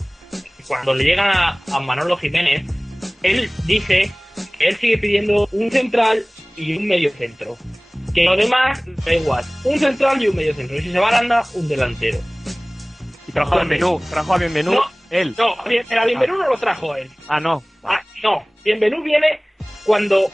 cuando le llegan a, a Manolo Jiménez, él dice que él sigue pidiendo un central y un medio centro. Que lo demás da igual, un central y un medio centro. Y si se va a Aranda, un delantero. Y trajo a. Bienvenú, trajo a Bienvenú No. él. No, el Bienvenú no lo trajo él. Ah, no. Ah, no, Bienvenú viene cuando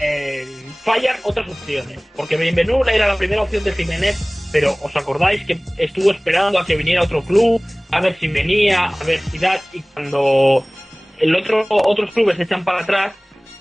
eh, fallan otras opciones. Porque Bienvenú era la primera opción de Jiménez, pero os acordáis que estuvo esperando a que viniera otro club, a ver si venía, a ver si da, y cuando el otro, otros clubes se echan para atrás,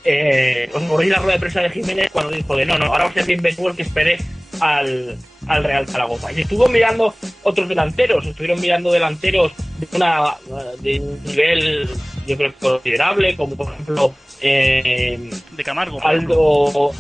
eh, os acordáis la rueda de prensa de Jiménez cuando dijo de no, no, ahora va a ser Bienvenú el que espere al, al Real Zaragoza. Y estuvo mirando otros delanteros, estuvieron mirando delanteros de, una, de un nivel, yo creo considerable, como por ejemplo eh, De Camargo. Aldo.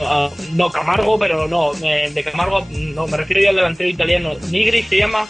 ah, no, Camargo, pero no, me- de Camargo, no, me refiero yo al delantero italiano. Nigris se llama,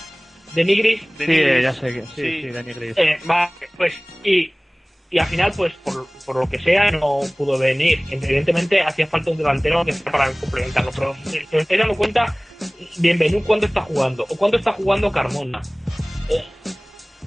de Nigris. De Sí, Nigris. eh, ya sé que sí, Sí. sí, Dani Gris. Eh, va, pues, y, y al final, pues, por, por lo que sea, no pudo venir. Evidentemente, hacía falta un delantero que sea para complementarlo. Pero si os estáis dando cuenta, Bienvenú cuándo está jugando, o cuándo está jugando Carmona. Eh,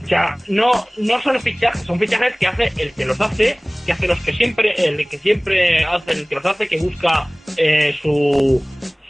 sea, no, no son fichajes, son fichajes que hace el que los hace, que hace los que siempre, el que siempre hace el que los hace, que busca eh, su,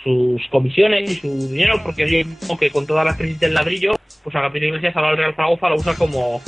sus comisiones y su dinero, porque yo creo que con toda la crisis del ladrillo, pues Agapito Iglesias ahora el Real Zaragoza lo usa como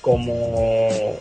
como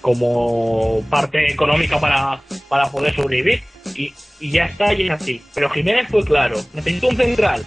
como parte económica para, para poder sobrevivir. Y, y ya está y es así. Pero Jiménez fue claro. Necesito un central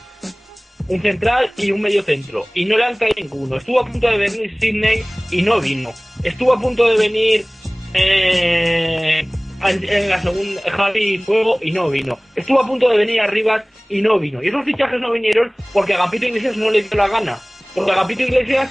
un central y un medio centro. Y no le han traído ninguno. Estuvo a punto de venir Sidney y no vino. Estuvo a punto de venir eh, en la segunda Javi Fuego y no vino. Estuvo a punto de venir Arribas y no vino. Y esos fichajes no vinieron porque a Agapito Iglesias no le dio la gana. Porque a Agapito Iglesias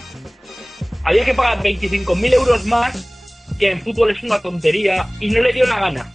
había que pagar 25.000 euros más, que en fútbol es una tontería, y no le dio la gana.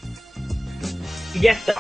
Y ya está.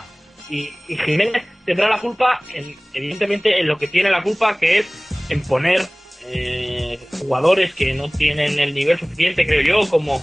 Y Jiménez tendrá la culpa, en- evidentemente, en lo que tiene la culpa, que es en poner eh, jugadores que no tienen el nivel suficiente, creo yo, como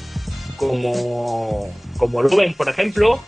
como como Rubén, por ejemplo,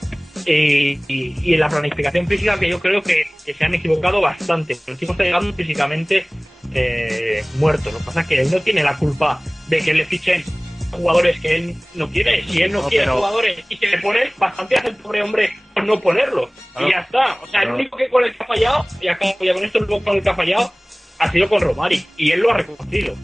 y, y- y en la planificación física que yo creo que, que se han equivocado bastante. El equipo está llegando físicamente eh, muerto. Lo que pasa es que él no tiene la culpa de que le fichen jugadores que él no quiere. Si él no, No, quiere pero- jugadores y se le pone, bastante hace el pobre hombre por no ponerlos. Claro. Y ya está. O sea, el único que con el que ha fallado, y acabo ya con esto, con el que ha fallado ha sido con Romari. Y él lo ha reconocido.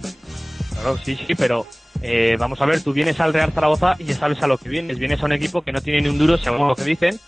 Claro, sí, sí, pero eh, vamos a ver, tú vienes al Real Zaragoza y ya sabes a lo que vienes. Vienes a un equipo que no tiene ni un duro, según lo que dicen,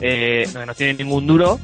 eh, no, no tiene ningún duro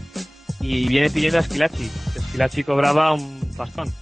y viene pidiendo a Esquilachi. Esquilachi cobraba un bastón.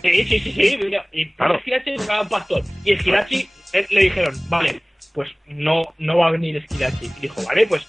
Sí, sí, sí, sí. mira, Y Claro. Esquilachi jugaba un pastor. Y Esquilachi eh, le dijeron, vale, pues no, no va a venir Esquilachi. Y dijo, vale, pues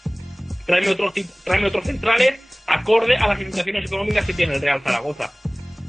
tráeme otros tráeme otros centrales acorde a las limitaciones económicas que tiene el Real Zaragoza.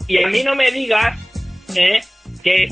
Y a mí no me digas eh, que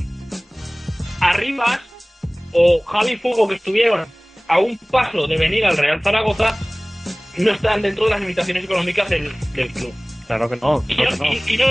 Arribas o Javi Fuego que estuvieron a un paso de venir al Real Zaragoza no están dentro de las limitaciones económicas del, del club. Claro que no,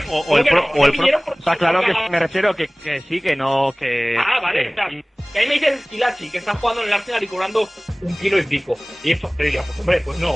O- el ¿cómo que pro- sea, claro que me refiero que, que sí, que no, que... Ah, vale, que- o sea, que ahí me dice Esquilachi que está jugando en el Arsenal y cobrando un kilo y pico. Y eso, te diría, pues hombre, pues no.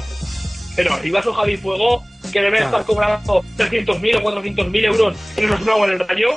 Pero arriba su Javi Fuego, que debe Claro. estar cobrando 300.000 o 400.000 euros en el Osasuna o en el Rayo.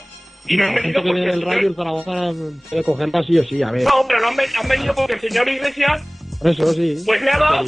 Y no han Esto venido que viene porque... del Rayo, el Zaragoza debe cogerla sí o sí, a ver. No, pero no han, ven- han venido porque el señor Iglesias, Por eso sí. pues le ha dado,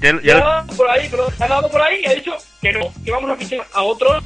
Ya, le ya ha lo- dado por ahí, perdón, le ha dado por ahí y ha dicho que no, que vamos a fichar a otros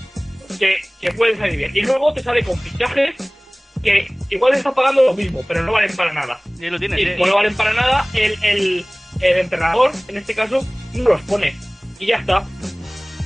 que, que pueden salir bien. Y luego te sale con fichajes que igual está pagando lo mismo, pero no valen para nada. ya lo tienes, Y como no valen para nada, el, el, el entrenador, en este caso, no los pone. Y ya está.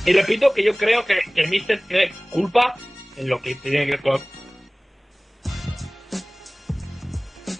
Y repito que yo creo que, que el Mister tiene culpa en lo que tiene que ver con...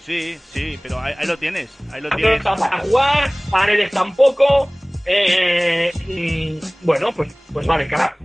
Sí, sí, pero ahí, ahí lo tienes. Ahí lo No tienes. para jugar, Paredes tampoco. Eh, mm, bueno, pues, pues vale, cada,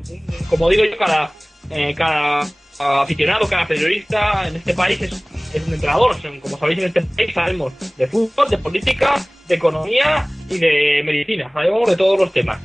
como digo yo, cada, eh, cada aficionado, cada periodista en este país es, es un entrenador. Como sabéis, en este país sabemos de fútbol, de política, de economía y de medicina. Sabemos de todos los temas.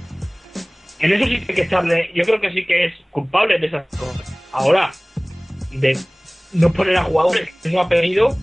En eso sí que hay que echarle, yo creo que sí que es culpable de esas cosas. Ahora, de no poner a jugadores que no ha pedido,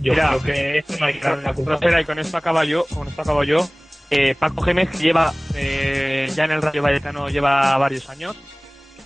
yo Mira, creo que eso no hay que darle la culpa. Espera, y con esto acaba yo, con esto acabo yo. Eh, Paco Gémez que lleva eh, ya en el Rayo Vallecano lleva varios años.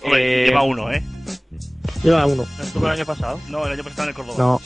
Eh, lleva uno, ¿eh? Lleva uno. ¿No estuvo el año pasado? No, el año pasado en el Córdoba. No.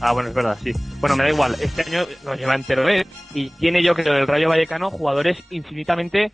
Ah, bueno, es verdad, sí. Bueno, me da igual. Este año lo lleva entero él. Y tiene yo creo del Rayo Vallecano jugadores infinitamente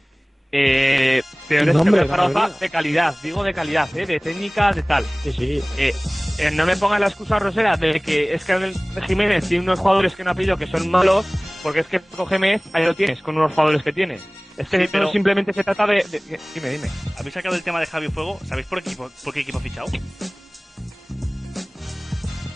eh, peores que el Zaragoza de calidad. Digo de calidad, ¿eh? De técnica, de tal. Sí, sí. Eh, eh, no me pongas la excusa rosera de que es que el Jiménez tiene unos jugadores que no ha pedido que son malos, porque es que Paco Gémez ahí lo tienes con unos jugadores que tiene. Es que Sí, no pero- simplemente se trata de, de- de- Dime, dime. ¿Habéis sacado el tema de Javi Fuego? ¿Sabéis por, equipo, por qué equipo ha fichado?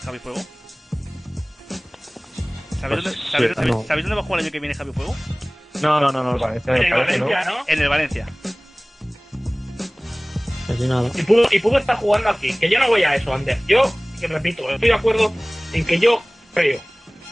¿Javi Fuego? ¿Sabéis, Pues, dónde, sí, sabéis- sabéis- no. sabéis dónde va a jugar el año que viene Javi Fuego? No, no, no, no. Valencia En ¿no? Valencia, ¿no? En el Valencia. Nada. Y pudo, y pudo estar jugando aquí. Que yo no voy a eso, Ander. Yo, que repito, estoy de acuerdo en que yo creo,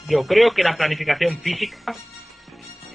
yo creo que la planificación física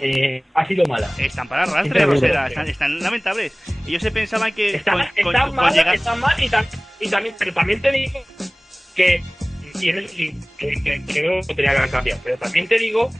eh, ha sido mala. Están para arrastre. Están, están lamentables. Ellos se pensaban que Está, con, está con- con mal, llegar... está mal y, tam- y también, pero también te digo que, y en eso sí, que, que- que que tenía que haber cambiado, pero también te digo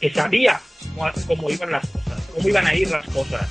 que sabía cómo, cómo iban las cosas, cómo iban a ir las cosas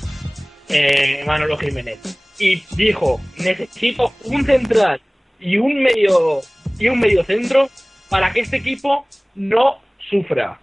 eh, Manolo Jiménez. Y dijo, necesito un central y un medio y un medio centro para que este equipo no sufra.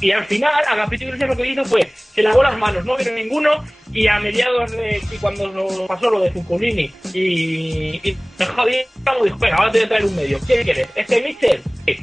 Y al final, Agapito Iglesias lo que hizo fue, se lavó las manos, no vino ninguno, y a mediados de, y cuando pasó lo de Zuculini y, y Javier dijo, venga, ahora te voy a traer un medio, ¿qué quieres? ¿Este Mitchell? Sí.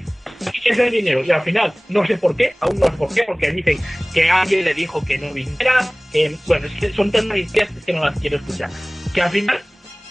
Es el dinero, y al final, no sé por qué, aún no sé por qué, porque dicen que alguien le dijo que no viniera, que, bueno, es que son tan noticias que no las quiero escuchar, que al final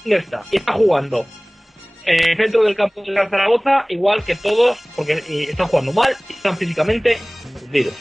no está, está jugando eh, centro del campo de la Zaragoza, igual que todos, porque están jugando mal y están físicamente hundidos.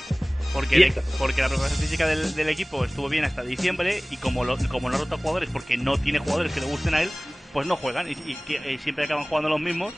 Porque, el- esto. porque la preparación física del, del equipo estuvo bien hasta diciembre y como, lo, como no ha roto jugadores porque no tiene jugadores que le gusten a él, pues no juegan y, y y siempre acaban jugando los mismos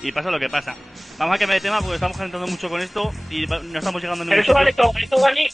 y pasa lo que pasa. Vamos a cambiar de tema porque estamos calentando mucho con esto y no estamos llegando a Pero ningún eso vale todo, eso Dani,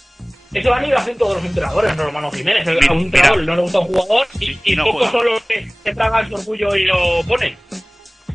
eso Dani lo hacen todos los entrenadores, no hermano Jiménez. Mira, a un entrenador no le gusta un jugador y, Y- y no pocos son los que se tragan su orgullo y lo ponen.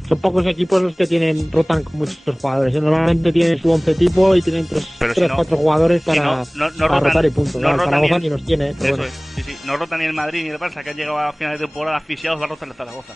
Son pocos equipos los que tienen rotan con muchos jugadores. Normalmente tienen su 11 tipo y tienen tres, Pero si tres no- 4 jugadores si para, no- no- no para rotan- rotar y punto. no rotan Zaragoza ni- ni los tiene. pero bueno. es, sí, sí. No rota ni el Madrid ni el Barça que han llegado a finales de temporada asfixiados, va a rotar el Zaragoza.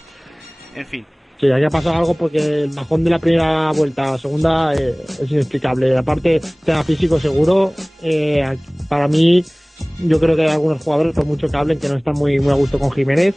En fin. Sí, aquí ha pasado algo porque el bajón de la primera vuelta a la segunda eh, es inexplicable. Aparte, tema físico seguro, eh, para mí, yo creo que hay algunos jugadores, por mucho que hablen, que no están muy, muy a gusto con Jiménez.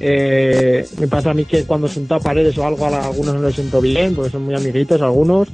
Eh, me pasa a mí que cuando sentó a paredes o algo, a algunos no les sentó bien, porque son muy amiguitos algunos,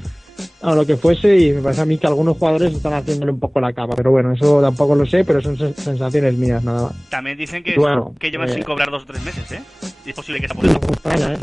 o lo que fuese, y me parece a mí que algunos jugadores están haciéndole un poco la cama. Pero bueno, eso tampoco lo sé, pero son sen- sensaciones mías, nada más. También dicen que, Bueno, que llevan eh, sin cobrar dos o tres meses, ¿eh? Y es posible que sea por No eso. extraña, ¿eh?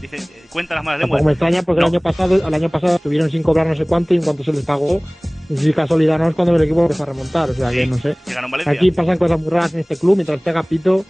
Dice, eh, cuenta las malas lenguas. me extraña porque No. el año pasado, el año pasado estuvieron sin cobrar no sé cuánto y en cuanto se les pagó, y sí, casualidad no es cuando el equipo empezó a remontar, o sea que Sí, no sé. que en Valencia. Aquí pasan cosas muy raras en este club, mientras esté Gapito,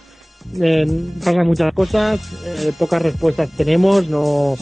eh, pasan muchas cosas, eh, pocas respuestas tenemos, no,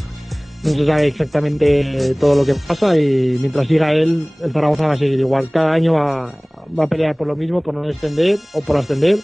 no se sabe exactamente todo lo que pasa y mientras siga él, el Zaragoza va a seguir igual. Cada año va, va a pelear por lo mismo, por no descender o por ascender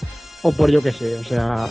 o por yo que sé, o sea,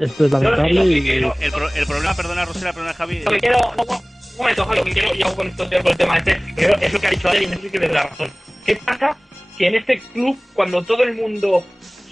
esto es lamentable Yo- yo- y... yo- El, el problema, perdona Rosela, perdona Javi. Lo que quiero, no, un momento, Javi, lo que quiero, y hago con esto cierro el tema este, que es lo que ha dicho Adel y me dice que le da razón. ¿Qué pasa? Que en este club, cuando todo el mundo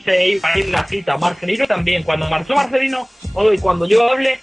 se iba a ir la cita, Marcelino también, cuando marchó Marcelino, o y cuando yo hable,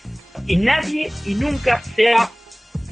y nadie y nunca se ha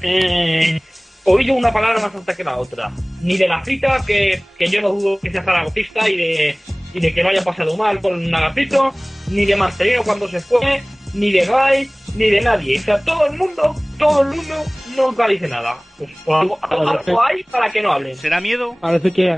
eh, oído una palabra más alta que la otra. Ni de la cita, que, que yo no dudo que sea zaragozista y de, y de que no haya pasado mal con Agapito, ni de Marcelino cuando se fue, ni de Guy, ni de nadie. O sea, todo el mundo, todo el mundo nunca dice nada. Pues, o algo, algo hay para que no hablen. ¿Será miedo? Parece que,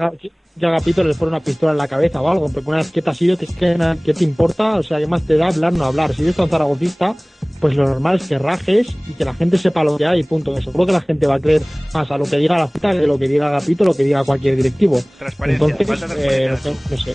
a- que a Agapito les pone una pistola en la cabeza o algo, porque una vez que te has ido, ¿qué, te importa? O sea, ¿qué más te da hablar no hablar? Si eres tan zaragozista, pues lo normal es que rajes y que la gente sepa lo que hay y punto. Que seguro que la gente va a creer más a lo que diga la cita que lo que diga Agapito, lo que diga cualquier directivo. Transparencia, Entonces, falta eh, transparencia. no, sé, no sé.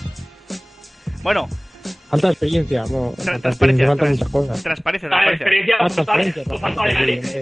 Bueno, Falta experiencia, no, tra- falta transparencia, experiencia, faltan trans- muchas cosas. transparencia, transparencia. experiencia Falta total, transparencia, falta de también, nariz.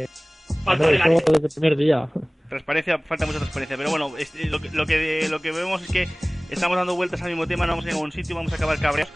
Transparencia, falta mucha transparencia. Pero bueno, es- lo, lo, que, lo que vemos es que estamos dando vueltas al mismo tema, no vamos a ningún sitio, vamos a acabar cabreos.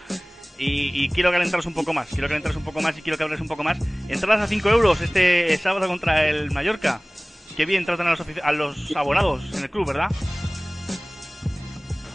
Y, y quiero calentaros un poco más, quiero calentaros un poco más y quiero que habléis un poco más. Entradas a 5 euros este sábado contra el Mallorca. Qué bien tratan a los, a los abonados en el club, ¿verdad?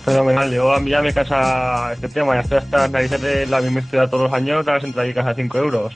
Fenomenal, yo a mí ya me casa este tema, ya estoy hasta narices la misma historia todos los años, las entradicas a 5 euros.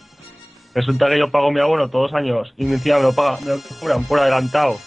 Resulta que yo pago mi abono todos los años y encima me lo, paga, me lo por adelantado,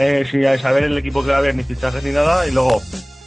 eh, sin saber el equipo que va a haber, ni fichajes ni nada, y luego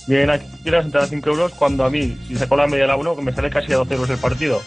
vienen aquí las a 5 euros cuando a mí, si saco la media abono, que me sale casi a 12 euros el partido.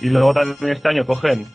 Y luego también este año cogen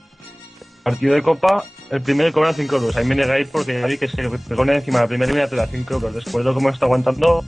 partido de copa, el primero cobran 5 euros. Ahí me negáis porque ya vi que se pone encima la primera eliminatoria 5 euros. Después de hemos estado aguantando,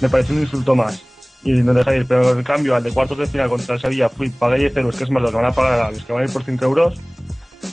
me parece un insulto más. Y no dejáis ir, pero en cambio, al de cuartos de final contra el Sevilla, fui, pagué 10 euros, que es más lo que van a pagar a los que van a ir por 5 euros.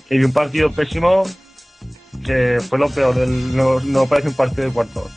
Y vi un partido pésimo, que fue lo peor, del- no, no parece un partido de cuartos.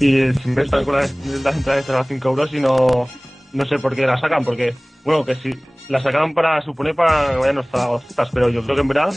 Y siempre están con las, las entradas a 5 euros y no, no sé por qué las sacan, porque, bueno, que si las sacaban para, supone para que vayan los zaragozistas, pero yo creo que en verdad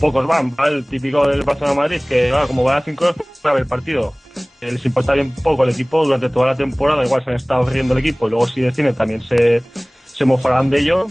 pocos van, va el típico del Barcelona Madrid, que ah, como van a 5 euros, van a ver el partido. Eh, les importa bien poco el equipo durante toda la temporada, igual se han estado riendo el equipo, y luego si deciden también se, se mofarán de ello.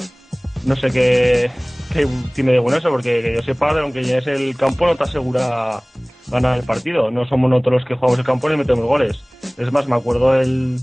No sé qué, qué tiene de bueno eso, porque que yo sepa, aunque llegues el campo, no te asegura ganar el partido. No somos nosotros los que jugamos el campo ni metemos goles. Es más, me acuerdo del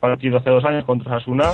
partido hace dos años contra Sasuna,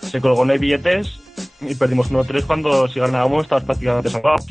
se colgó no hay billetes y perdimos 1-3 cuando si ganábamos estábamos prácticamente salvados.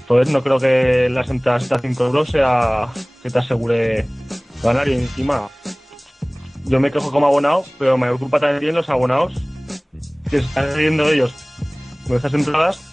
Entonces no creo que las entradas a 5 euros sea que te asegure ganar y encima yo me quejo como abonado, pero me ocupa también los abonados que están riendo ellos con esas entradas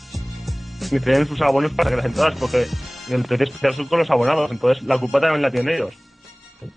tienen sus abonos para que las entradas, porque el precio especial son con los abonados, entonces la culpa también la tienen ellos.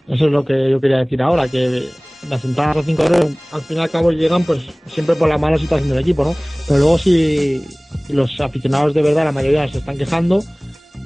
Eso es lo que yo quería decir ahora, que las entradas a 5 euros al fin y al cabo llegan pues siempre por la mala situación del equipo, ¿no? Pero luego si los aficionados de verdad, la mayoría se están quejando,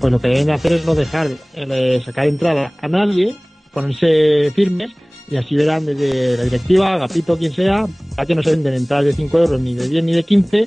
pues lo que deben hacer es no dejar eh, sacar entrada a nadie, ponerse firmes y así verán desde la directiva, Agapito, quien sea, a que no se venden entradas de 5 euros ni de 10 ni de 15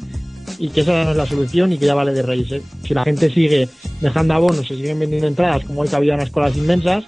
y que esa no es la solución y que ya vale de raíz. ¿eh? Si la gente sigue dejando abonos, se siguen vendiendo entradas como hoy que había unas colas inmensas,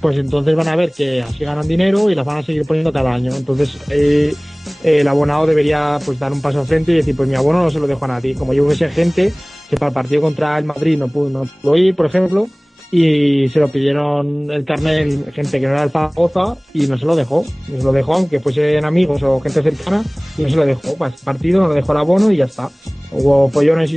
pues entonces van a ver que así ganan dinero y las van a seguir poniendo cada año. Entonces eh, el abonado debería pues dar un paso al frente y decir, pues mi abono no se lo dejo a nadie. Como yo hubiese gente que para el partido contra el Madrid no pudo, no pudo ir, por ejemplo, y se lo pidieron el carnet gente que no era el Zaragoza y no se lo dejó. No se lo dejó, aunque fuesen amigos o gente cercana, y no se lo dejó. Este partido no lo dejó el abono y ya está. Hubo pollones y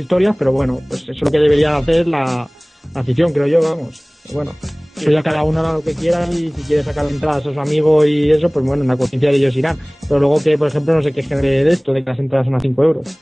historias, pero bueno, pues eso es lo que debería hacer la, la afición, creo yo, vamos. Bueno, eso ya cada uno hará lo que quiera y si quiere sacar entradas a su amigo y eso, pues bueno, en la conciencia de ellos irán. Pero luego que, por ejemplo, no se quejen de esto, de que las entradas son a 5 euros.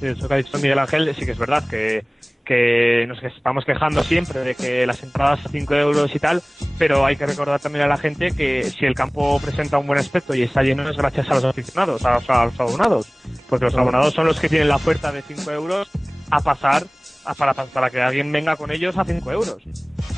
Sí, eso que ha dicho Miguel Ángel sí que es verdad, que, que nos estamos quejando siempre de que las entradas a 5 euros y tal, pero hay que recordar también a la gente que si el campo presenta un buen aspecto y está lleno es gracias a los aficionados, a los, a los abonados, porque los abonados son los que tienen la oferta de 5 euros a pasar a- para, para que alguien venga con ellos a 5 euros.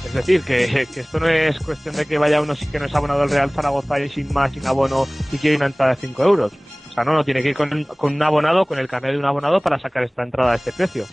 Es decir, que, que esto no es cuestión de que vaya uno que no es abonado al Real Zaragoza y sin más, sin abono y quiere una entrada de 5 euros. O sea, no, no, tiene que ir con, con un abonado, con el carnet de un abonado para sacar esta entrada a este precio.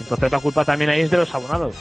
Entonces la culpa también ahí es de los abonados.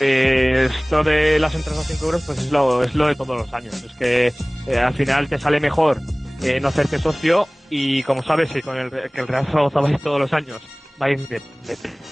Eh, esto de las entradas a 5 euros pues es lo, es lo de todos los años. Es que eh, al final te sale mejor eh, no hacerte socio y como sabes que con el, que el Real Zaragoza va a ir todos los años, va a ir de,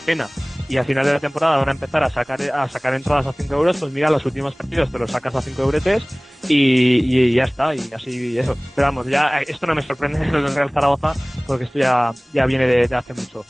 pena y al final de la temporada van a empezar a sacar a sacar entradas a 5 euros, pues mira, los últimos partidos te los sacas a 5 euretes y, y ya está, y así eso. Pero vamos, ya esto no me sorprende lo del Real Zaragoza porque esto ya, ya viene de hace mucho.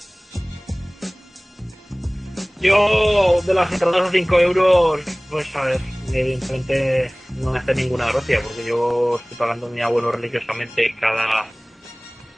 Yo, de las entradas a 5 euros, pues a ver, evidentemente no me hace ninguna gracia, porque yo estoy pagando mi abuelo religiosamente cada,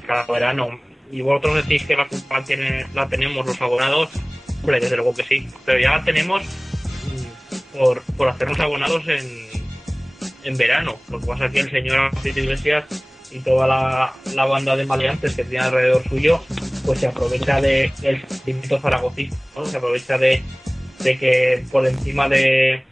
cada verano. Y vosotros decís que la culpa tiene, la tenemos los abonados, hombre, desde luego que sí, pero ya la tenemos mm, por, por hacernos abonados en, en verano. Lo que pasa es que el señor Alcide Iglesias y toda la, la banda de maleantes que tiene alrededor suyo, pues se aprovecha de, del sentimiento zaragocista, ¿no? Se aprovecha de, de que por encima de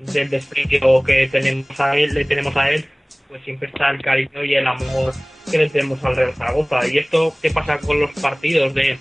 del desprecio que tenemos a él, le tenemos a él, pues siempre está el cariño y el amor que le tenemos al Real Zaragoza. Y esto, ¿qué pasa con los partidos de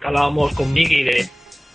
que hablábamos con Miggy de,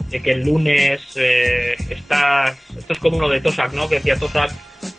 de que el lunes eh, estás, esto es como uno de Tosak, ¿no? Que decía Tosak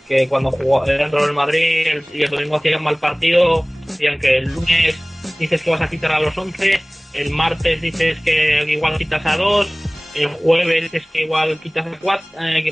que cuando jugó dentro del Madrid el- y el domingo hacían mal partido, decían que el lunes dices que vas a quitar a los 11, el martes dices que igual quitas a 2, el jueves dices que igual quitas a 4,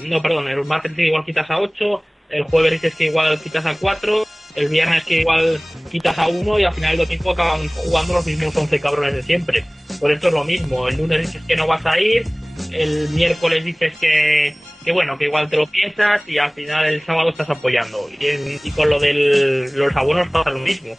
no, perdón, el martes dices que igual quitas a 8, el jueves dices que igual quitas a 4, el viernes que igual quitas a 1 y al final del domingo acaban jugando los mismos 11 cabrones de siempre. Por esto es lo mismo, el lunes dices que no vas a ir, el miércoles dices que, que bueno, que igual te lo piensas y al final el sábado estás apoyando. Y, en- y con lo de los abonos pasa lo mismo.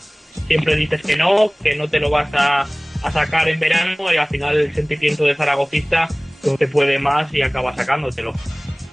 Siempre dices que no, que no te lo vas a, a sacar en verano y al final el sentimiento de zaragocista no te puede más y acaba sacándotelo.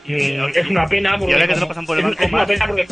Y es una pena porque... Y ahora que te lo pasan por el es- banco, es una pena porque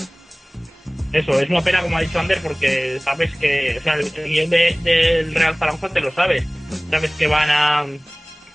eso, es una pena, como ha dicho Ander, porque sabes que, o sea, el, el guion de- del Real Zaragoza te lo sabes. Sabes que van a,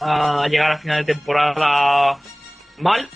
a llegar a final de temporada mal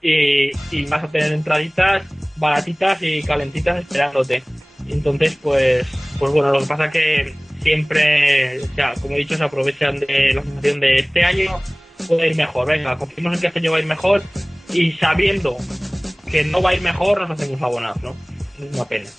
y, y vas a tener entraditas baratitas y calentitas esperándote. Entonces, pues, pues bueno, lo que pasa que siempre, o sea, como he dicho, se aprovechan de la sensación de este año puede ir mejor. Venga, confiemos en que este año va a ir mejor y sabiendo que no va a ir mejor, nos hacemos abonados, ¿no? Es una pena.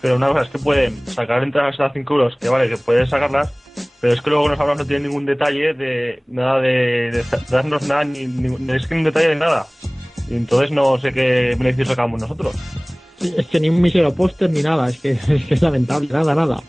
Pero una cosa es que pueden sacar entradas a 5 euros, que vale, que pueden sacarlas, pero es que luego los abonados no tienen ningún detalle de nada de, darnos nada, ni, ni- es que un detalle de nada. Y entonces no sé qué beneficio sacamos nosotros. Es que ni un mísero póster ni nada, es que, es que es lamentable, nada, nada.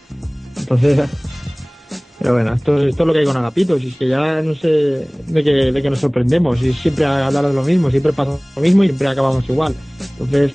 Entonces, Pero bueno, esto, esto es lo que hay con Agapito, si es que ya no sé de qué, de qué nos sorprendemos, y siempre hablar de lo mismo, siempre pasa lo mismo y siempre acabamos igual. Entonces,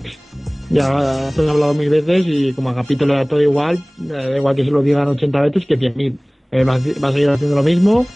ya esto he hablado mil veces y como Agapito le da todo igual, da igual que se lo digan 80 veces que 100.000. Eh, va, a- va a seguir haciendo lo mismo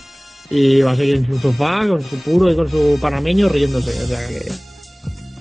y va a seguir en su sofá con su puro y con su panameño riéndose, o sea que...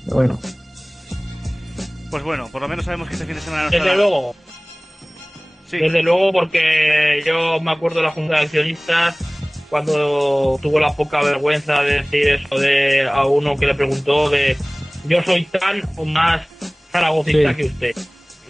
Bueno, Pues bueno, por lo menos sabemos que este fin de semana no Desde estará. luego, Sí, desde luego, porque yo me acuerdo de la Junta de Accionistas cuando tuvo la poca vergüenza de decir eso de a uno que le preguntó de yo soy tan o más zaragocista Sí. que usted.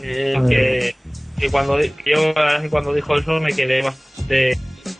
Eh, que, que cuando di- que yo cuando dijo eso me quedé bastante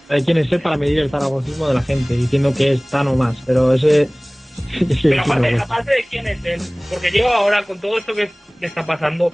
hay quien es él para medir el zaragocismo de la gente, diciendo que es tan o más, pero ese... es que- Pero aparte, aparte de quién es él, porque yo ahora con todo esto que, que está pasando,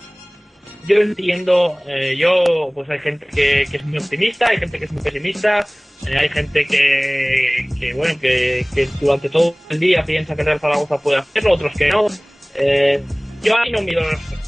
yo entiendo, eh, yo pues hay gente que, que es muy optimista, hay gente que es muy pesimista, eh, hay gente que, que bueno, que, que durante todo el día piensa que el Real Zaragoza puede hacerlo, otros que no. Eh, yo ahí no mido,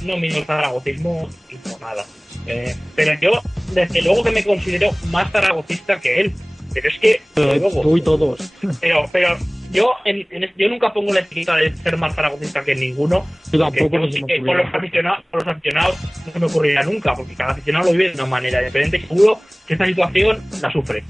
no mido el zaragocismo y por nada. Eh, pero yo, desde luego que me considero más zaragocista que él. Pero es que, desde luego, Tú y todos. pero, pero yo, en, en- yo nunca pongo la etiqueta de ser más zaragocista que ninguno. Yo tampoco yo sí que ocurrió. los, aficionados, por los aficionados no se me ocurriría nunca, porque cada aficionado lo vive de una manera diferente y seguro que esta situación la sufre.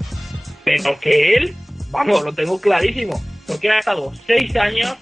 Pero que él, vamos, lo tengo clarísimo, porque ha estado seis años,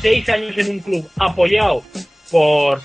seis años en un club apoyado por,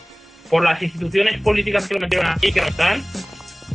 por las instituciones políticas que lo metieron aquí, que no están,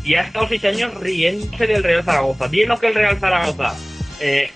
y ha estado seis años riéndose del Real Zaragoza, viendo que el Real Zaragoza eh,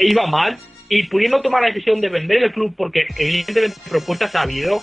iba mal y pudiendo tomar la decisión de vender el club porque evidentemente propuestas ha habido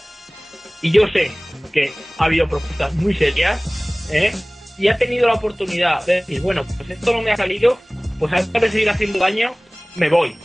y yo sé que ha habido propuestas muy serias ¿eh? y ha tenido la oportunidad de decir bueno pues esto no me ha salido pues antes de seguir haciendo daño me voy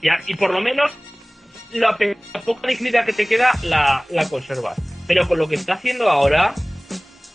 y, a- y por lo menos la, la poca dignidad que te queda la, la conservas pero con lo que está haciendo ahora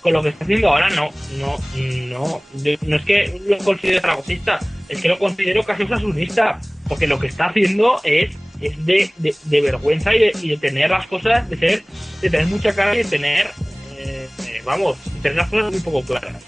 con lo que está haciendo ahora no, no, no, no es que lo considere zaragocista, es que lo considero casi osasunista, porque lo que está haciendo es, es de, de, vergüenza y de, y de tener las cosas, de ser, de tener mucha cara y de tener, eh, vamos, tener las cosas muy poco claras.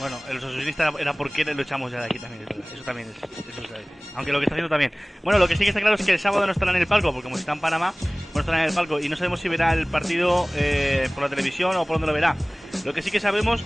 Bueno, el socialista era porque lo echamos ya de aquí también. Eso también es. Eso es. Aunque lo que está haciendo también. Bueno, lo que sí que está claro es que el sábado no estará en el palco, porque como está en Panamá, no estará en el palco. Y no sabemos si verá el partido eh, por la televisión o por donde lo verá. Lo que sí que sabemos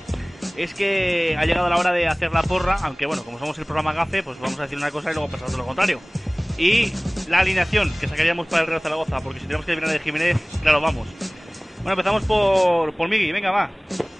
es que ha llegado la hora de hacer la porra, aunque bueno, como somos el programa GAFE, pues vamos a decir una cosa y luego pasar todo lo contrario. Y la alineación que sacaríamos para el Real Zaragoza, porque si tenemos que eliminar de Jiménez, claro, vamos. Bueno, empezamos por, por Migui, venga, va.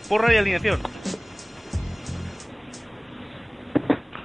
Porra y alineación.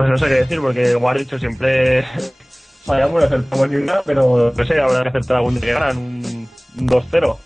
Pues no sé qué decir, porque como has dicho, siempre fallamos, no acertamos ni una, pero no sé, habrá que acertar algún día que ganan un, un 2-0.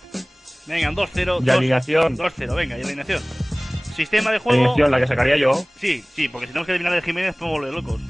Venga, un 2-0. Y dos- alineación, 2-0, venga, y alineación. Sistema de juego. alineación, la que sacaría yo, Sí, sí, porque si tenemos que eliminar de Jiménez, podemos volver locos.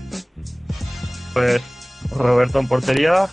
pues Roberto en portería,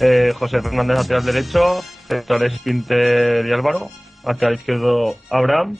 eh, José Fernández lateral derecho, centrales Pinter y Álvaro, lateral izquierdo Abraham,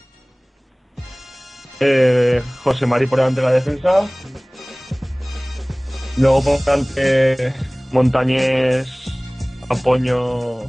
eh, José Mari por delante de la defensa, luego por delante Montañés, Apoño,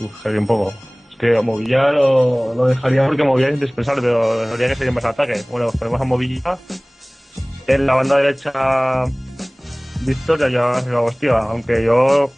Uf, un poco. Es que a Movilla lo, dejaría porque Movilla es indispensable, pero dejaría que sería más ataque. Bueno, ponemos a Movilla. En la banda derecha, Victoria ya se la hostia, aunque yo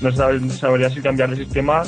no sab- sabría si cambiar de sistema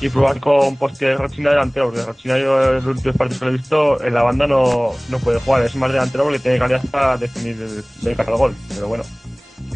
y probar con poste de Rochina delantero, porque Rochina yo en los últimos partidos que lo he visto en la banda no, no puede jugar, es más delantero porque tiene calidad para definir de, de cara al gol, pero bueno.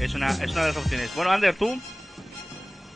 Es una, es una de las opciones. Bueno, Ander, tú.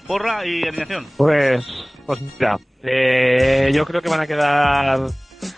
Porra y alineación. Pues, pues mira, eh, yo creo que van a quedar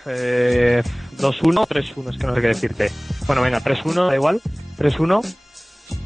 eh, 2-1, 3-1, es que no sé qué decirte. Bueno, venga, 3-1, da igual, 3-1.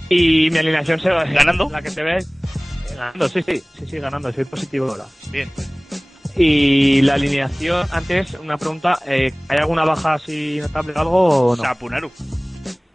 Y mi alineación se va ¿Ganando? La que te ve. Ganando, sí, sí, sí, sí, ganando, soy positivo ahora. Bien. Y la alineación, antes, una pregunta, eh, ¿hay alguna baja así notable o algo o no? Sapunaru.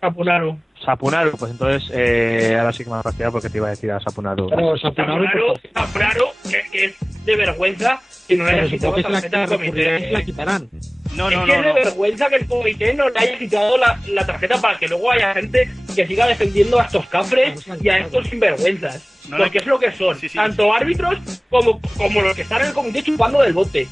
Sapunaru. Sapunaru, pues entonces, eh, ahora sí que me ha fastidiado porque te iba a decir a Sapunaru. Claro, Sapunaru, Sapunaru, Sapunaru, que, es de vergüenza que no le haya quitado la tarjeta la comité. quitarán. No, es no, que no, es de no. vergüenza que el comité no le haya quitado la, la tarjeta para que luego haya gente que siga defendiendo a estos cafres y a estos sinvergüenzas. No le- porque es lo que son, Sí, sí. tanto árbitros como, como los que están en el comité chupando del bote.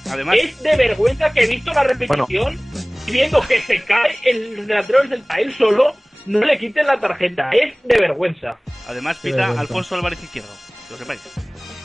Además- es de vergüenza que he visto la repetición y viendo que se cae el delantero del él solo, no le quiten la tarjeta. Es de vergüenza. Además, pita vergüenza. Alfonso Álvarez Izquierdo. Que lo sepáis.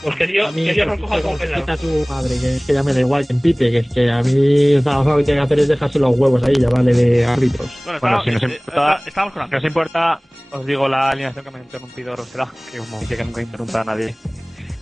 Pues que Dios, A mí, que Dios nos coja con a su madre, que es que ya me da igual que empite, que es que a mí lo que tiene que hacer es dejarse los huevos ahí, ya vale, de árbitros. Bueno, Bueno, estábamos, si nos eh, importa- está- estábamos con Si no os importa, os digo la alineación que me ha interrumpido Rosera, que como dice que nunca interrumpa a nadie.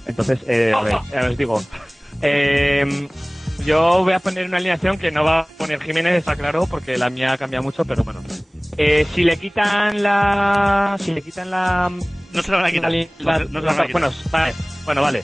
Entonces, eh, a ver, eh, os digo. Eh, yo voy a poner una alineación que no va a poner Jiménez, está claro, porque la mía cambia mucho, pero bueno. Eh, si le quitan la... Si le quitan la... No se la van a quitar. la- No, la- se- no se la van a quitar. bueno, vale, bueno, vale.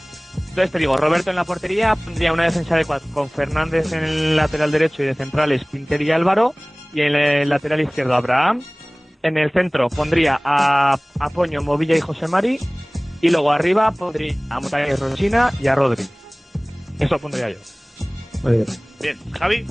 Entonces te digo, Roberto en la portería pondría una defensa de cuatro con Fernández en el lateral derecho y de centrales Pinter y Álvaro y en el lateral izquierdo Abraham. En el centro pondría a, a Poño, Movilla y José Mari y luego arriba pondría a Montañez Rochina y a Rodri. Eso pondría yo. Muy bien. Bien, Javi.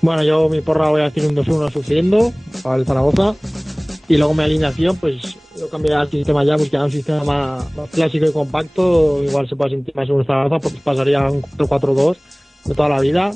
Bueno, yo mi porra voy a decir un 2-1 sufriendo para el Zaragoza. Y luego mi alineación, pues yo cambiaría el sistema ya, buscaría un sistema más, clásico y compacto. Igual se puede sentir más un Zaragoza, pues pasaría un 4-4-2 de toda la vida.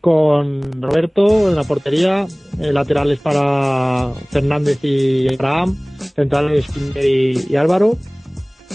Con Roberto en la portería, eh, laterales para Fernández y Abraham, centrales Kinder y, y Álvaro.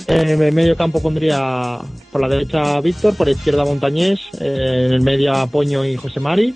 En medio campo pondría por la derecha Víctor, por la izquierda Montañés, eh, en el medio Poño y José Mari.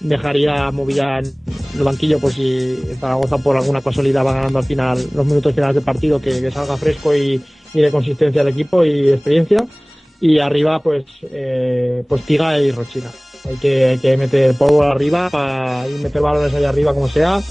Dejaría a Movilla en el banquillo por si Zaragoza por alguna casualidad va ganando al final, los minutos finales del partido, que, salga fresco y, y de consistencia al equipo y experiencia. Y arriba, pues, eh, pues Tiga y Rochina. Hay que, hay que meter polvo arriba para y meter balones allá arriba como sea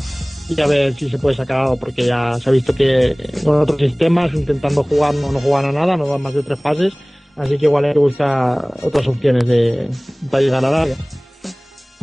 y a ver si se puede sacar algo, porque ya se ha visto que con otros sistemas, intentando jugar, no, no juegan a nada, no dan más de tres pases, así que igual hay que buscar otras opciones de, para llegar al área.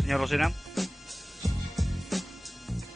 Señor Rosena.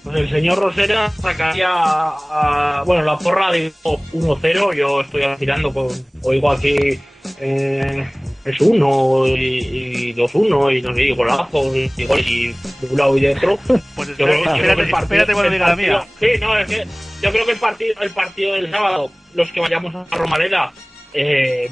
Pues el señor Rosera sacaría a, a- bueno, la porra digo 1-0, yo estoy tirando con, oigo aquí eh, es 1 y, y 2-1 y no sé, y golazos y goles y de un lado y de otro. Pues Yo creo- yo creo que el partido- espérate cuando diga la partido- mía. Sí, no, es que yo creo que el partido, el partido del sábado, los que vayamos a Romareda, eh,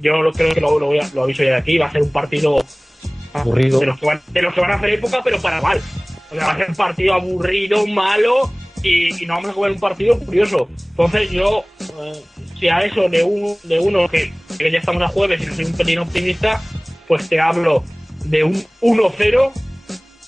yo lo, creo que lo, lo, voy a- lo aviso ya de aquí, va a ser un partido Aburrido. de los que van, de los que van a hacer época, pero para mal. O sea, va a ser un partido aburrido, malo y, y no vamos a comer un partido curioso. Entonces yo, eh, si a eso de, un, de uno que, que ya estamos a jueves y no soy un pelín optimista, pues te hablo de un 1-0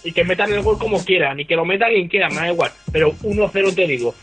y que metan el gol como quieran y que lo metan quien quiera, me da igual. Pero 1-0 te digo.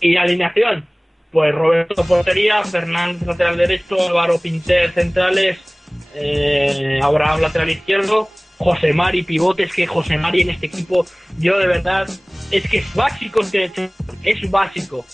Y alineación, pues Roberto portería, Fernández lateral derecho, Álvaro Pinter centrales, eh, Abraham lateral izquierdo, José Mari pivotes, que José Mari en este equipo, yo de verdad, es que es básico, este, es básico.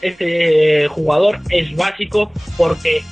Este jugador es básico porque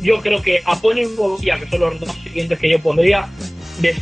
yo creo que Apone y Movilla, que son los dos siguientes que yo pondría, des-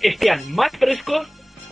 estarían más frescos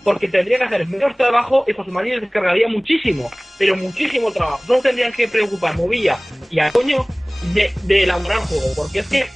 porque tendrían que hacer menos trabajo y José María les descargaría muchísimo, pero muchísimo trabajo. No tendrían que preocupar Movilla y Apoño de, de elaborar juego, porque es que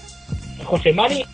José Mari,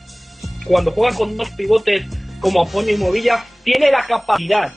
cuando juega con dos pivotes como Apoño y Movilla, tiene la capacidad,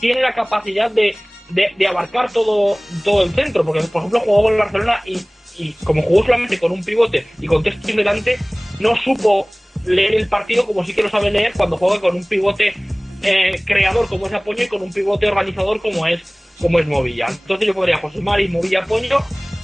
tiene la capacidad de, de, abarcar todo, todo el centro, porque por ejemplo jugó con el Barcelona y, y como jugó solamente con un pivote y con tres delante, no supo leer el partido como sí que lo sabe leer cuando juega con un pivote eh, creador como es Apoño y con un pivote organizador como es como es Movilla. Entonces yo podría José Mari, Movilla, Apoño,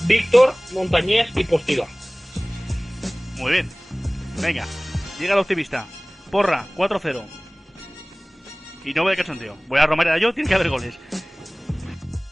Víctor, Montañés y Postiga. Muy bien. Venga, llega el optimista. Porra, 4-0. Y no voy de cachondeo. Voy a Romero yo, tiene que haber goles.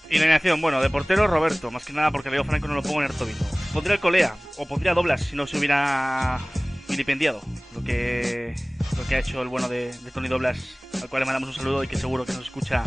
Y la alineación, bueno, de portero Roberto, más que nada porque Leo Franco no lo pongo en el tobino. Pondría el colea, o pondría doblas si no se hubiera vilipendiado lo que, lo que ha hecho el bueno de, Tony Doblas, al cual le mandamos un saludo y que seguro que nos escucha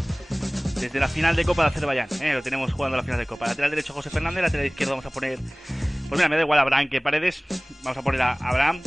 desde la final de Copa de Azerbaiyán. ¿eh? Lo tenemos jugando la final de Copa. Lateral derecho José Fernández, lateral izquierdo vamos a poner. Pues mira, me da igual Abraham que Paredes. Vamos a poner a Abraham.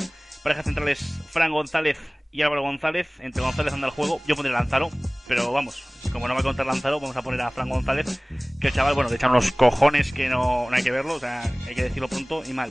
Parejas centrales Fran González y Álvaro González. Entre González anda el juego. Yo pondré Lanzaro, pero vamos, como no va a contar Lanzaro, vamos a poner a Fran González. Que el chaval, bueno, de echar unos cojones que no, no hay que verlo, o sea, hay que decirlo pronto y mal.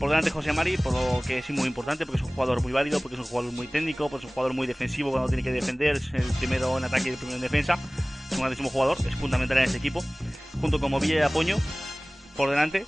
Por delante José Mari, por lo que es muy importante, porque es un jugador muy válido, porque es un jugador muy técnico, porque es un jugador muy defensivo cuando tiene que defender, es el primero en ataque y el primero en defensa. Es un grandísimo jugador, es fundamental en este equipo, junto con Movilla y Apoño por delante.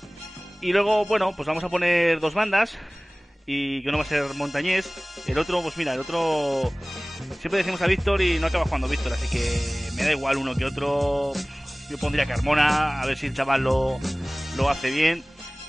Y luego, bueno, pues vamos a poner dos bandas. Y que uno va a ser Montañés. El otro, pues mira, el otro siempre decimos a Víctor y no acaba jugando Víctor, así que me da igual uno que otro. Yo pondría Carmona, a ver si el chaval lo, lo hace bien.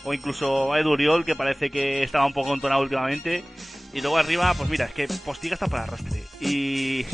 O incluso a Edu Oriol, que parece que estaba un poco entonado últimamente. Y luego arriba, pues mira, es que Postiga está para arrastre. Y,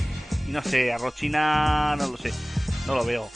y no sé, a Rochina no lo sé, no lo veo.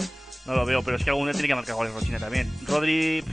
No lo veo, pero es que algún día tiene que marcar goles Rochina también. Rodri,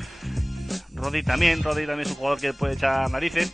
Rodri también, Rodri también es un jugador que puede echar narices.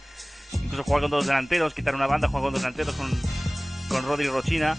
Incluso jugar con dos delanteros, quitar una banda, jugar con dos delanteros con, con Rodri y Rochina.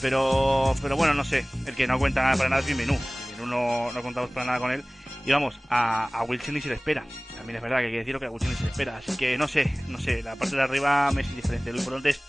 Pero, pero bueno, no sé. El que no cuenta para nada es. Bienvenú no, no contamos para nada con él. Y vamos, a, a Wilson ni se le espera. También es verdad que hay que decirlo que a Wilson ni se le espera. Así que no sé, no sé. La parte de arriba me es indiferente. Lo importante es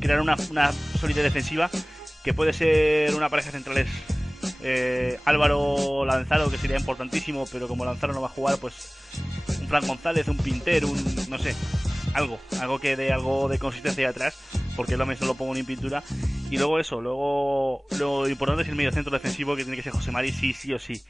crear una, una sólida defensiva que puede ser una pareja centrales eh, Álvaro Lanzaro, que sería importantísimo, pero como Lanzaro no va a jugar, pues un Fran González, un Pinter, un no sé, algo, algo que dé algo de consistencia atrás, porque lo no lo pongo en pintura. Y luego eso, luego lo importante es el medio centro defensivo que tiene que ser José Mari, sí, sí o sí.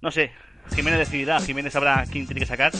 No sé, Jiménez decidirá, Jiménez sabrá quién tiene que sacar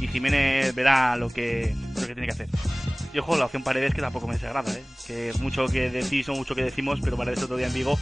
y Jiménez verá lo que, lo que tiene que hacer. Y ojo, la opción Paredes que tampoco me desagrada, ¿eh? que mucho que decís o mucho que decimos, pero Paredes otro día en Vigo,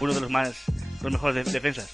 uno de los más los mejores de- defensas.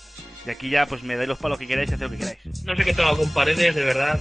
Y aquí ya pues me dais los palos que queráis y haced lo que queráis. No sé qué tengo con paredes, de verdad.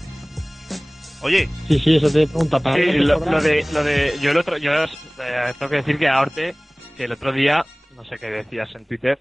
Oye, Sí, sí, eso te pregunta. ¿para Sí, lo, lo de, lo de, yo el otro, yo eh, tengo que decir que a Orte, que el otro día, no sé qué decías en Twitter,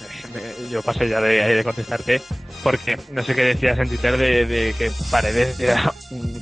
eh, me- yo pasé ya de, ahí de contestarte, porque no sé qué decías en Twitter de, de que Paredes era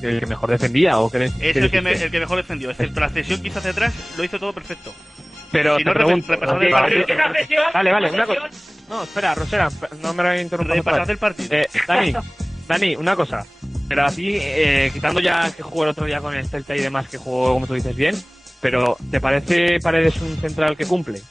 el que mejor defendía o que es el que, me- el que mejor defendió, excepto la cesión que hizo hacia atrás, lo hizo todo perfecto. Pero si te no, pregunto, repasad ¿qué- el partido. Vale, vale, una cosa. No, espera, Rosera, no me interrumpas. Repasad el partido. Eh, Dani, Dani, una cosa. Pero así, eh, quitando ya que jugó el otro día con el Celta y demás, que jugó, como tú dices, bien, pero ¿te parece Paredes un central que cumple?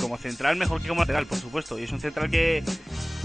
Como central mejor que como lateral, por supuesto. Y es un central que...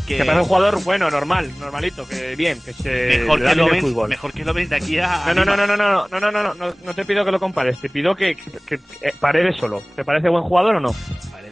que Que parece un jugador bueno, normal, normalito, que bien, que se mejor que lo fútbol. mejor que lo ven de aquí a... No, no, no, no, no, no, no, no, no, no, no, no te pido que lo compares, te pido que, que, que, eh, Paredes solo. ¿Te parece buen jugador o no?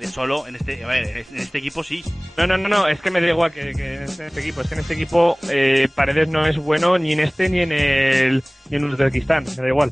De solo en este, a ver, en este equipo sí. No, no, no, no, es que me da igual que, que en, este, equipo. Es que en este equipo eh, Paredes no es bueno ni en este ni en el ni en Uzbekistán, me da igual.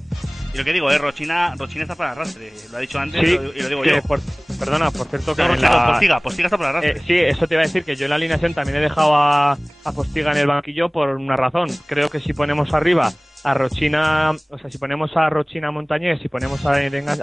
Y lo que digo, eh, Rochina, Rochina está para arrastre. Lo ha dicho antes Sí, y lo, y lo digo yo. por- perdona, por cierto que No, Rochina, la- Postiga, Postiga está para arrastre. eh, sí, eso te iba a decir que yo en la alineación también he dejado a, a Postiga en el banquillo por una razón. Creo que si ponemos arriba a Rochina, o sea, si ponemos a Rochina Montañés, si ponemos a-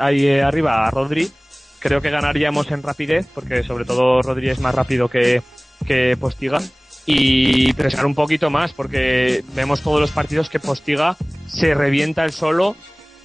ahí eh, arriba a Rodri, creo que ganaríamos en rapidez, porque sobre todo Rodri es más rápido que, que Postiga. Y presionar un poquito más, porque vemos todos los partidos que Postiga se revienta el solo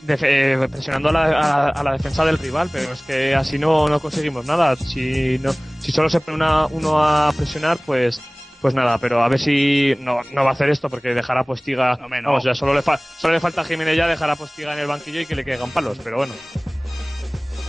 eh, presionando a la, a- a la defensa del rival, pero es que así no, no conseguimos nada. Si no, si solo se pone una- uno a presionar, pues pues nada, pero a ver si no, no va a hacer esto porque dejará Postiga, no. vamos, ya solo le, fa- solo le falta a Jiménez ya dejar a Postiga en el banquillo y que le caigan palos, pero bueno.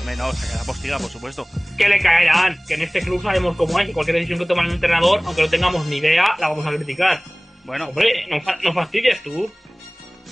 Menos, sacará Postiga, por supuesto. Que le caerán, que en este club sabemos cómo es, y cualquier decisión que toma el entrenador, aunque no tengamos ni idea, la vamos a criticar. Bueno, Hombre, no, no fastidies tú.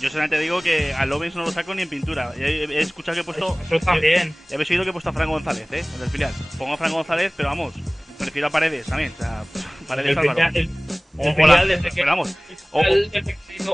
yo solamente digo que a Lovens no lo saco ni en pintura. He, he escuchado que he puesto... Eso también. He, habéis oído que he puesto a Fran González, ¿eh? En el filial. Pongo a Fran González, pero vamos, prefiero a Paredes también. O sea, Paredes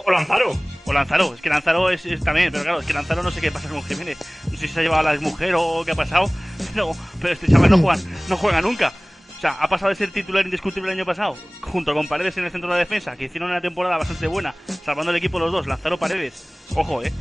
O, Lanzaro. o Lanzaro. Es que Lanzaro es, es también, pero claro, es que Lanzaro no sé qué pasa con Jiménez. No sé si se ha llevado a la mujer o qué ha pasado, pero, pero este chaval no juega, no juega nunca. O sea, ha pasado de ser titular indiscutible el año pasado, junto con Paredes en el centro de la defensa, que hicieron una temporada bastante buena, salvando el equipo los dos, Lanzaro Paredes. Ojo, eh.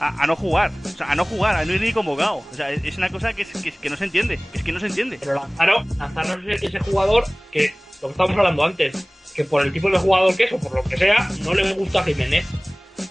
A, a no jugar, o sea, a no jugar, a no ir ni convocado. O sea, es, es una cosa que, es- que, que no se entiende, es que no se entiende. Pero Lanzaro, Lanzaro es ese jugador que, lo que estábamos hablando antes, que por el tipo de jugador que es o por lo que sea, no le gusta a Jiménez.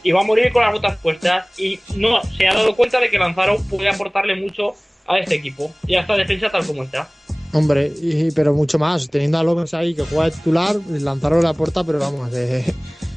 Y va a morir con las botas puestas y no se ha dado cuenta de que Lanzaro puede aportarle mucho a este equipo y a esta defensa tal como está. Hombre, y, pero mucho más. Teniendo a López ahí que juega de titular, Lanzaro la aporta, pero vamos, eh,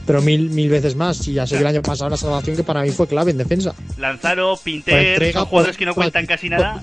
pero mil, mil veces más. Y ya sé que el año pasado la salvación que para mí fue clave en defensa. Lanzaro, Pinter, entrega, son jugadores por- que no por- cuentan casi por- nada.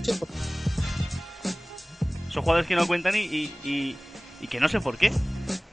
Son jugadores que no cuentan y, y, y- y que no sé por qué.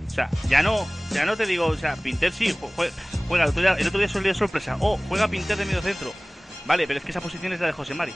O sea, ya no, ya no te digo, o sea, Pinter sí, ju- jue- juega, el otro día, el otro día sorpresa. Oh, juega Pinter de medio centro. Vale, pero es que esa posición es la de José Mari.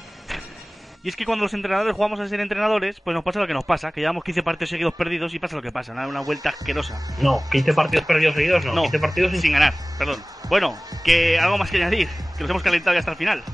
Y es que cuando los entrenadores jugamos a ser entrenadores, pues nos pasa lo que nos pasa, que llevamos 15 partidos seguidos perdidos y pasa lo que pasa, ¿no? una vuelta asquerosa. No, 15 partidos perdidos seguidos, no. No, 15 partidos sin... sin ganar, perdón. Bueno, que algo más que añadir, que los hemos calentado ya hasta el final.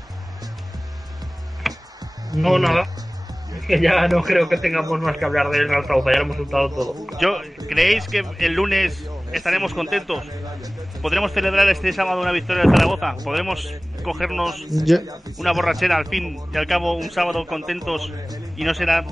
No, nada. Que ya no creo que tengamos más que hablar del Real Zaragoza, ya lo hemos soltado todo. Yo, ¿creéis que el lunes estaremos contentos? ¿Podremos celebrar este sábado una victoria de Zaragoza? ¿Podremos cogernos Yo, una borrachera al fin y al cabo un sábado contentos y no será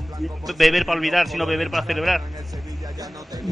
beber para olvidar, sino beber para celebrar?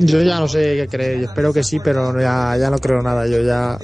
Yo ya no sé qué creer. Yo espero que sí, pero ya, ya no creo nada. Yo ya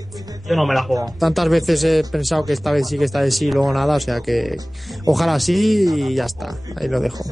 Yo no me la juego. tantas veces he pensado que esta vez sí, que esta vez sí, y luego nada. O sea que ojalá sí y ya está. Ahí lo dejo.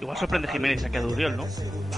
Igual sorprende Jiménez aquí a Duriol, ¿no?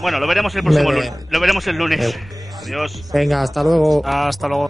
Bueno, lo veremos el próximo lunes. Lo veremos el lunes. Adiós. Venga, hasta luego. Hasta luego.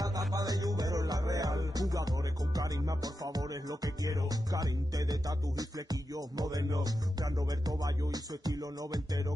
Su estilo noventero.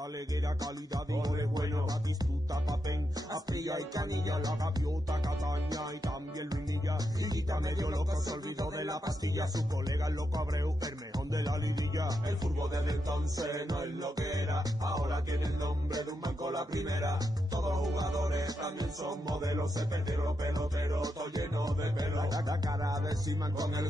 Coletita, taleguera, calidad y goles buenos. Batistuta, papén, Astría y Canilla. La gaviota, Cataña y también Luinilla. Higuita medio loco, se olvidó de la pastilla. Su colega el loco Abreu, el mejor de la lirilla. El fútbol desde entonces no es lo que era. Ahora tiene el nombre de un banco la primera. Todos jugadores también son modelos. Se perdieron peloteros, todo lleno de pelo. La, la cara de Siman con el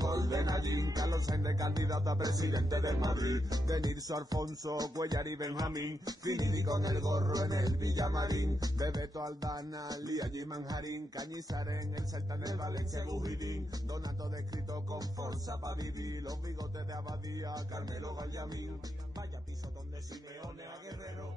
gol de Nayín. Carlos de candidato a presidente del Madrid. De Nilso Alfonso, Cuellar y Benjamín. Finidi con el gorro en el Villamarín. Bebeto Aldana, Lía y Manjarín. Cañizares en el Celta en el Valencia Gujidín. Donato descrito con fuerza para vivir. Los bigotes de Abadía, Carmelo Gallamín. Vaya piso donde Simeone a Guerrero.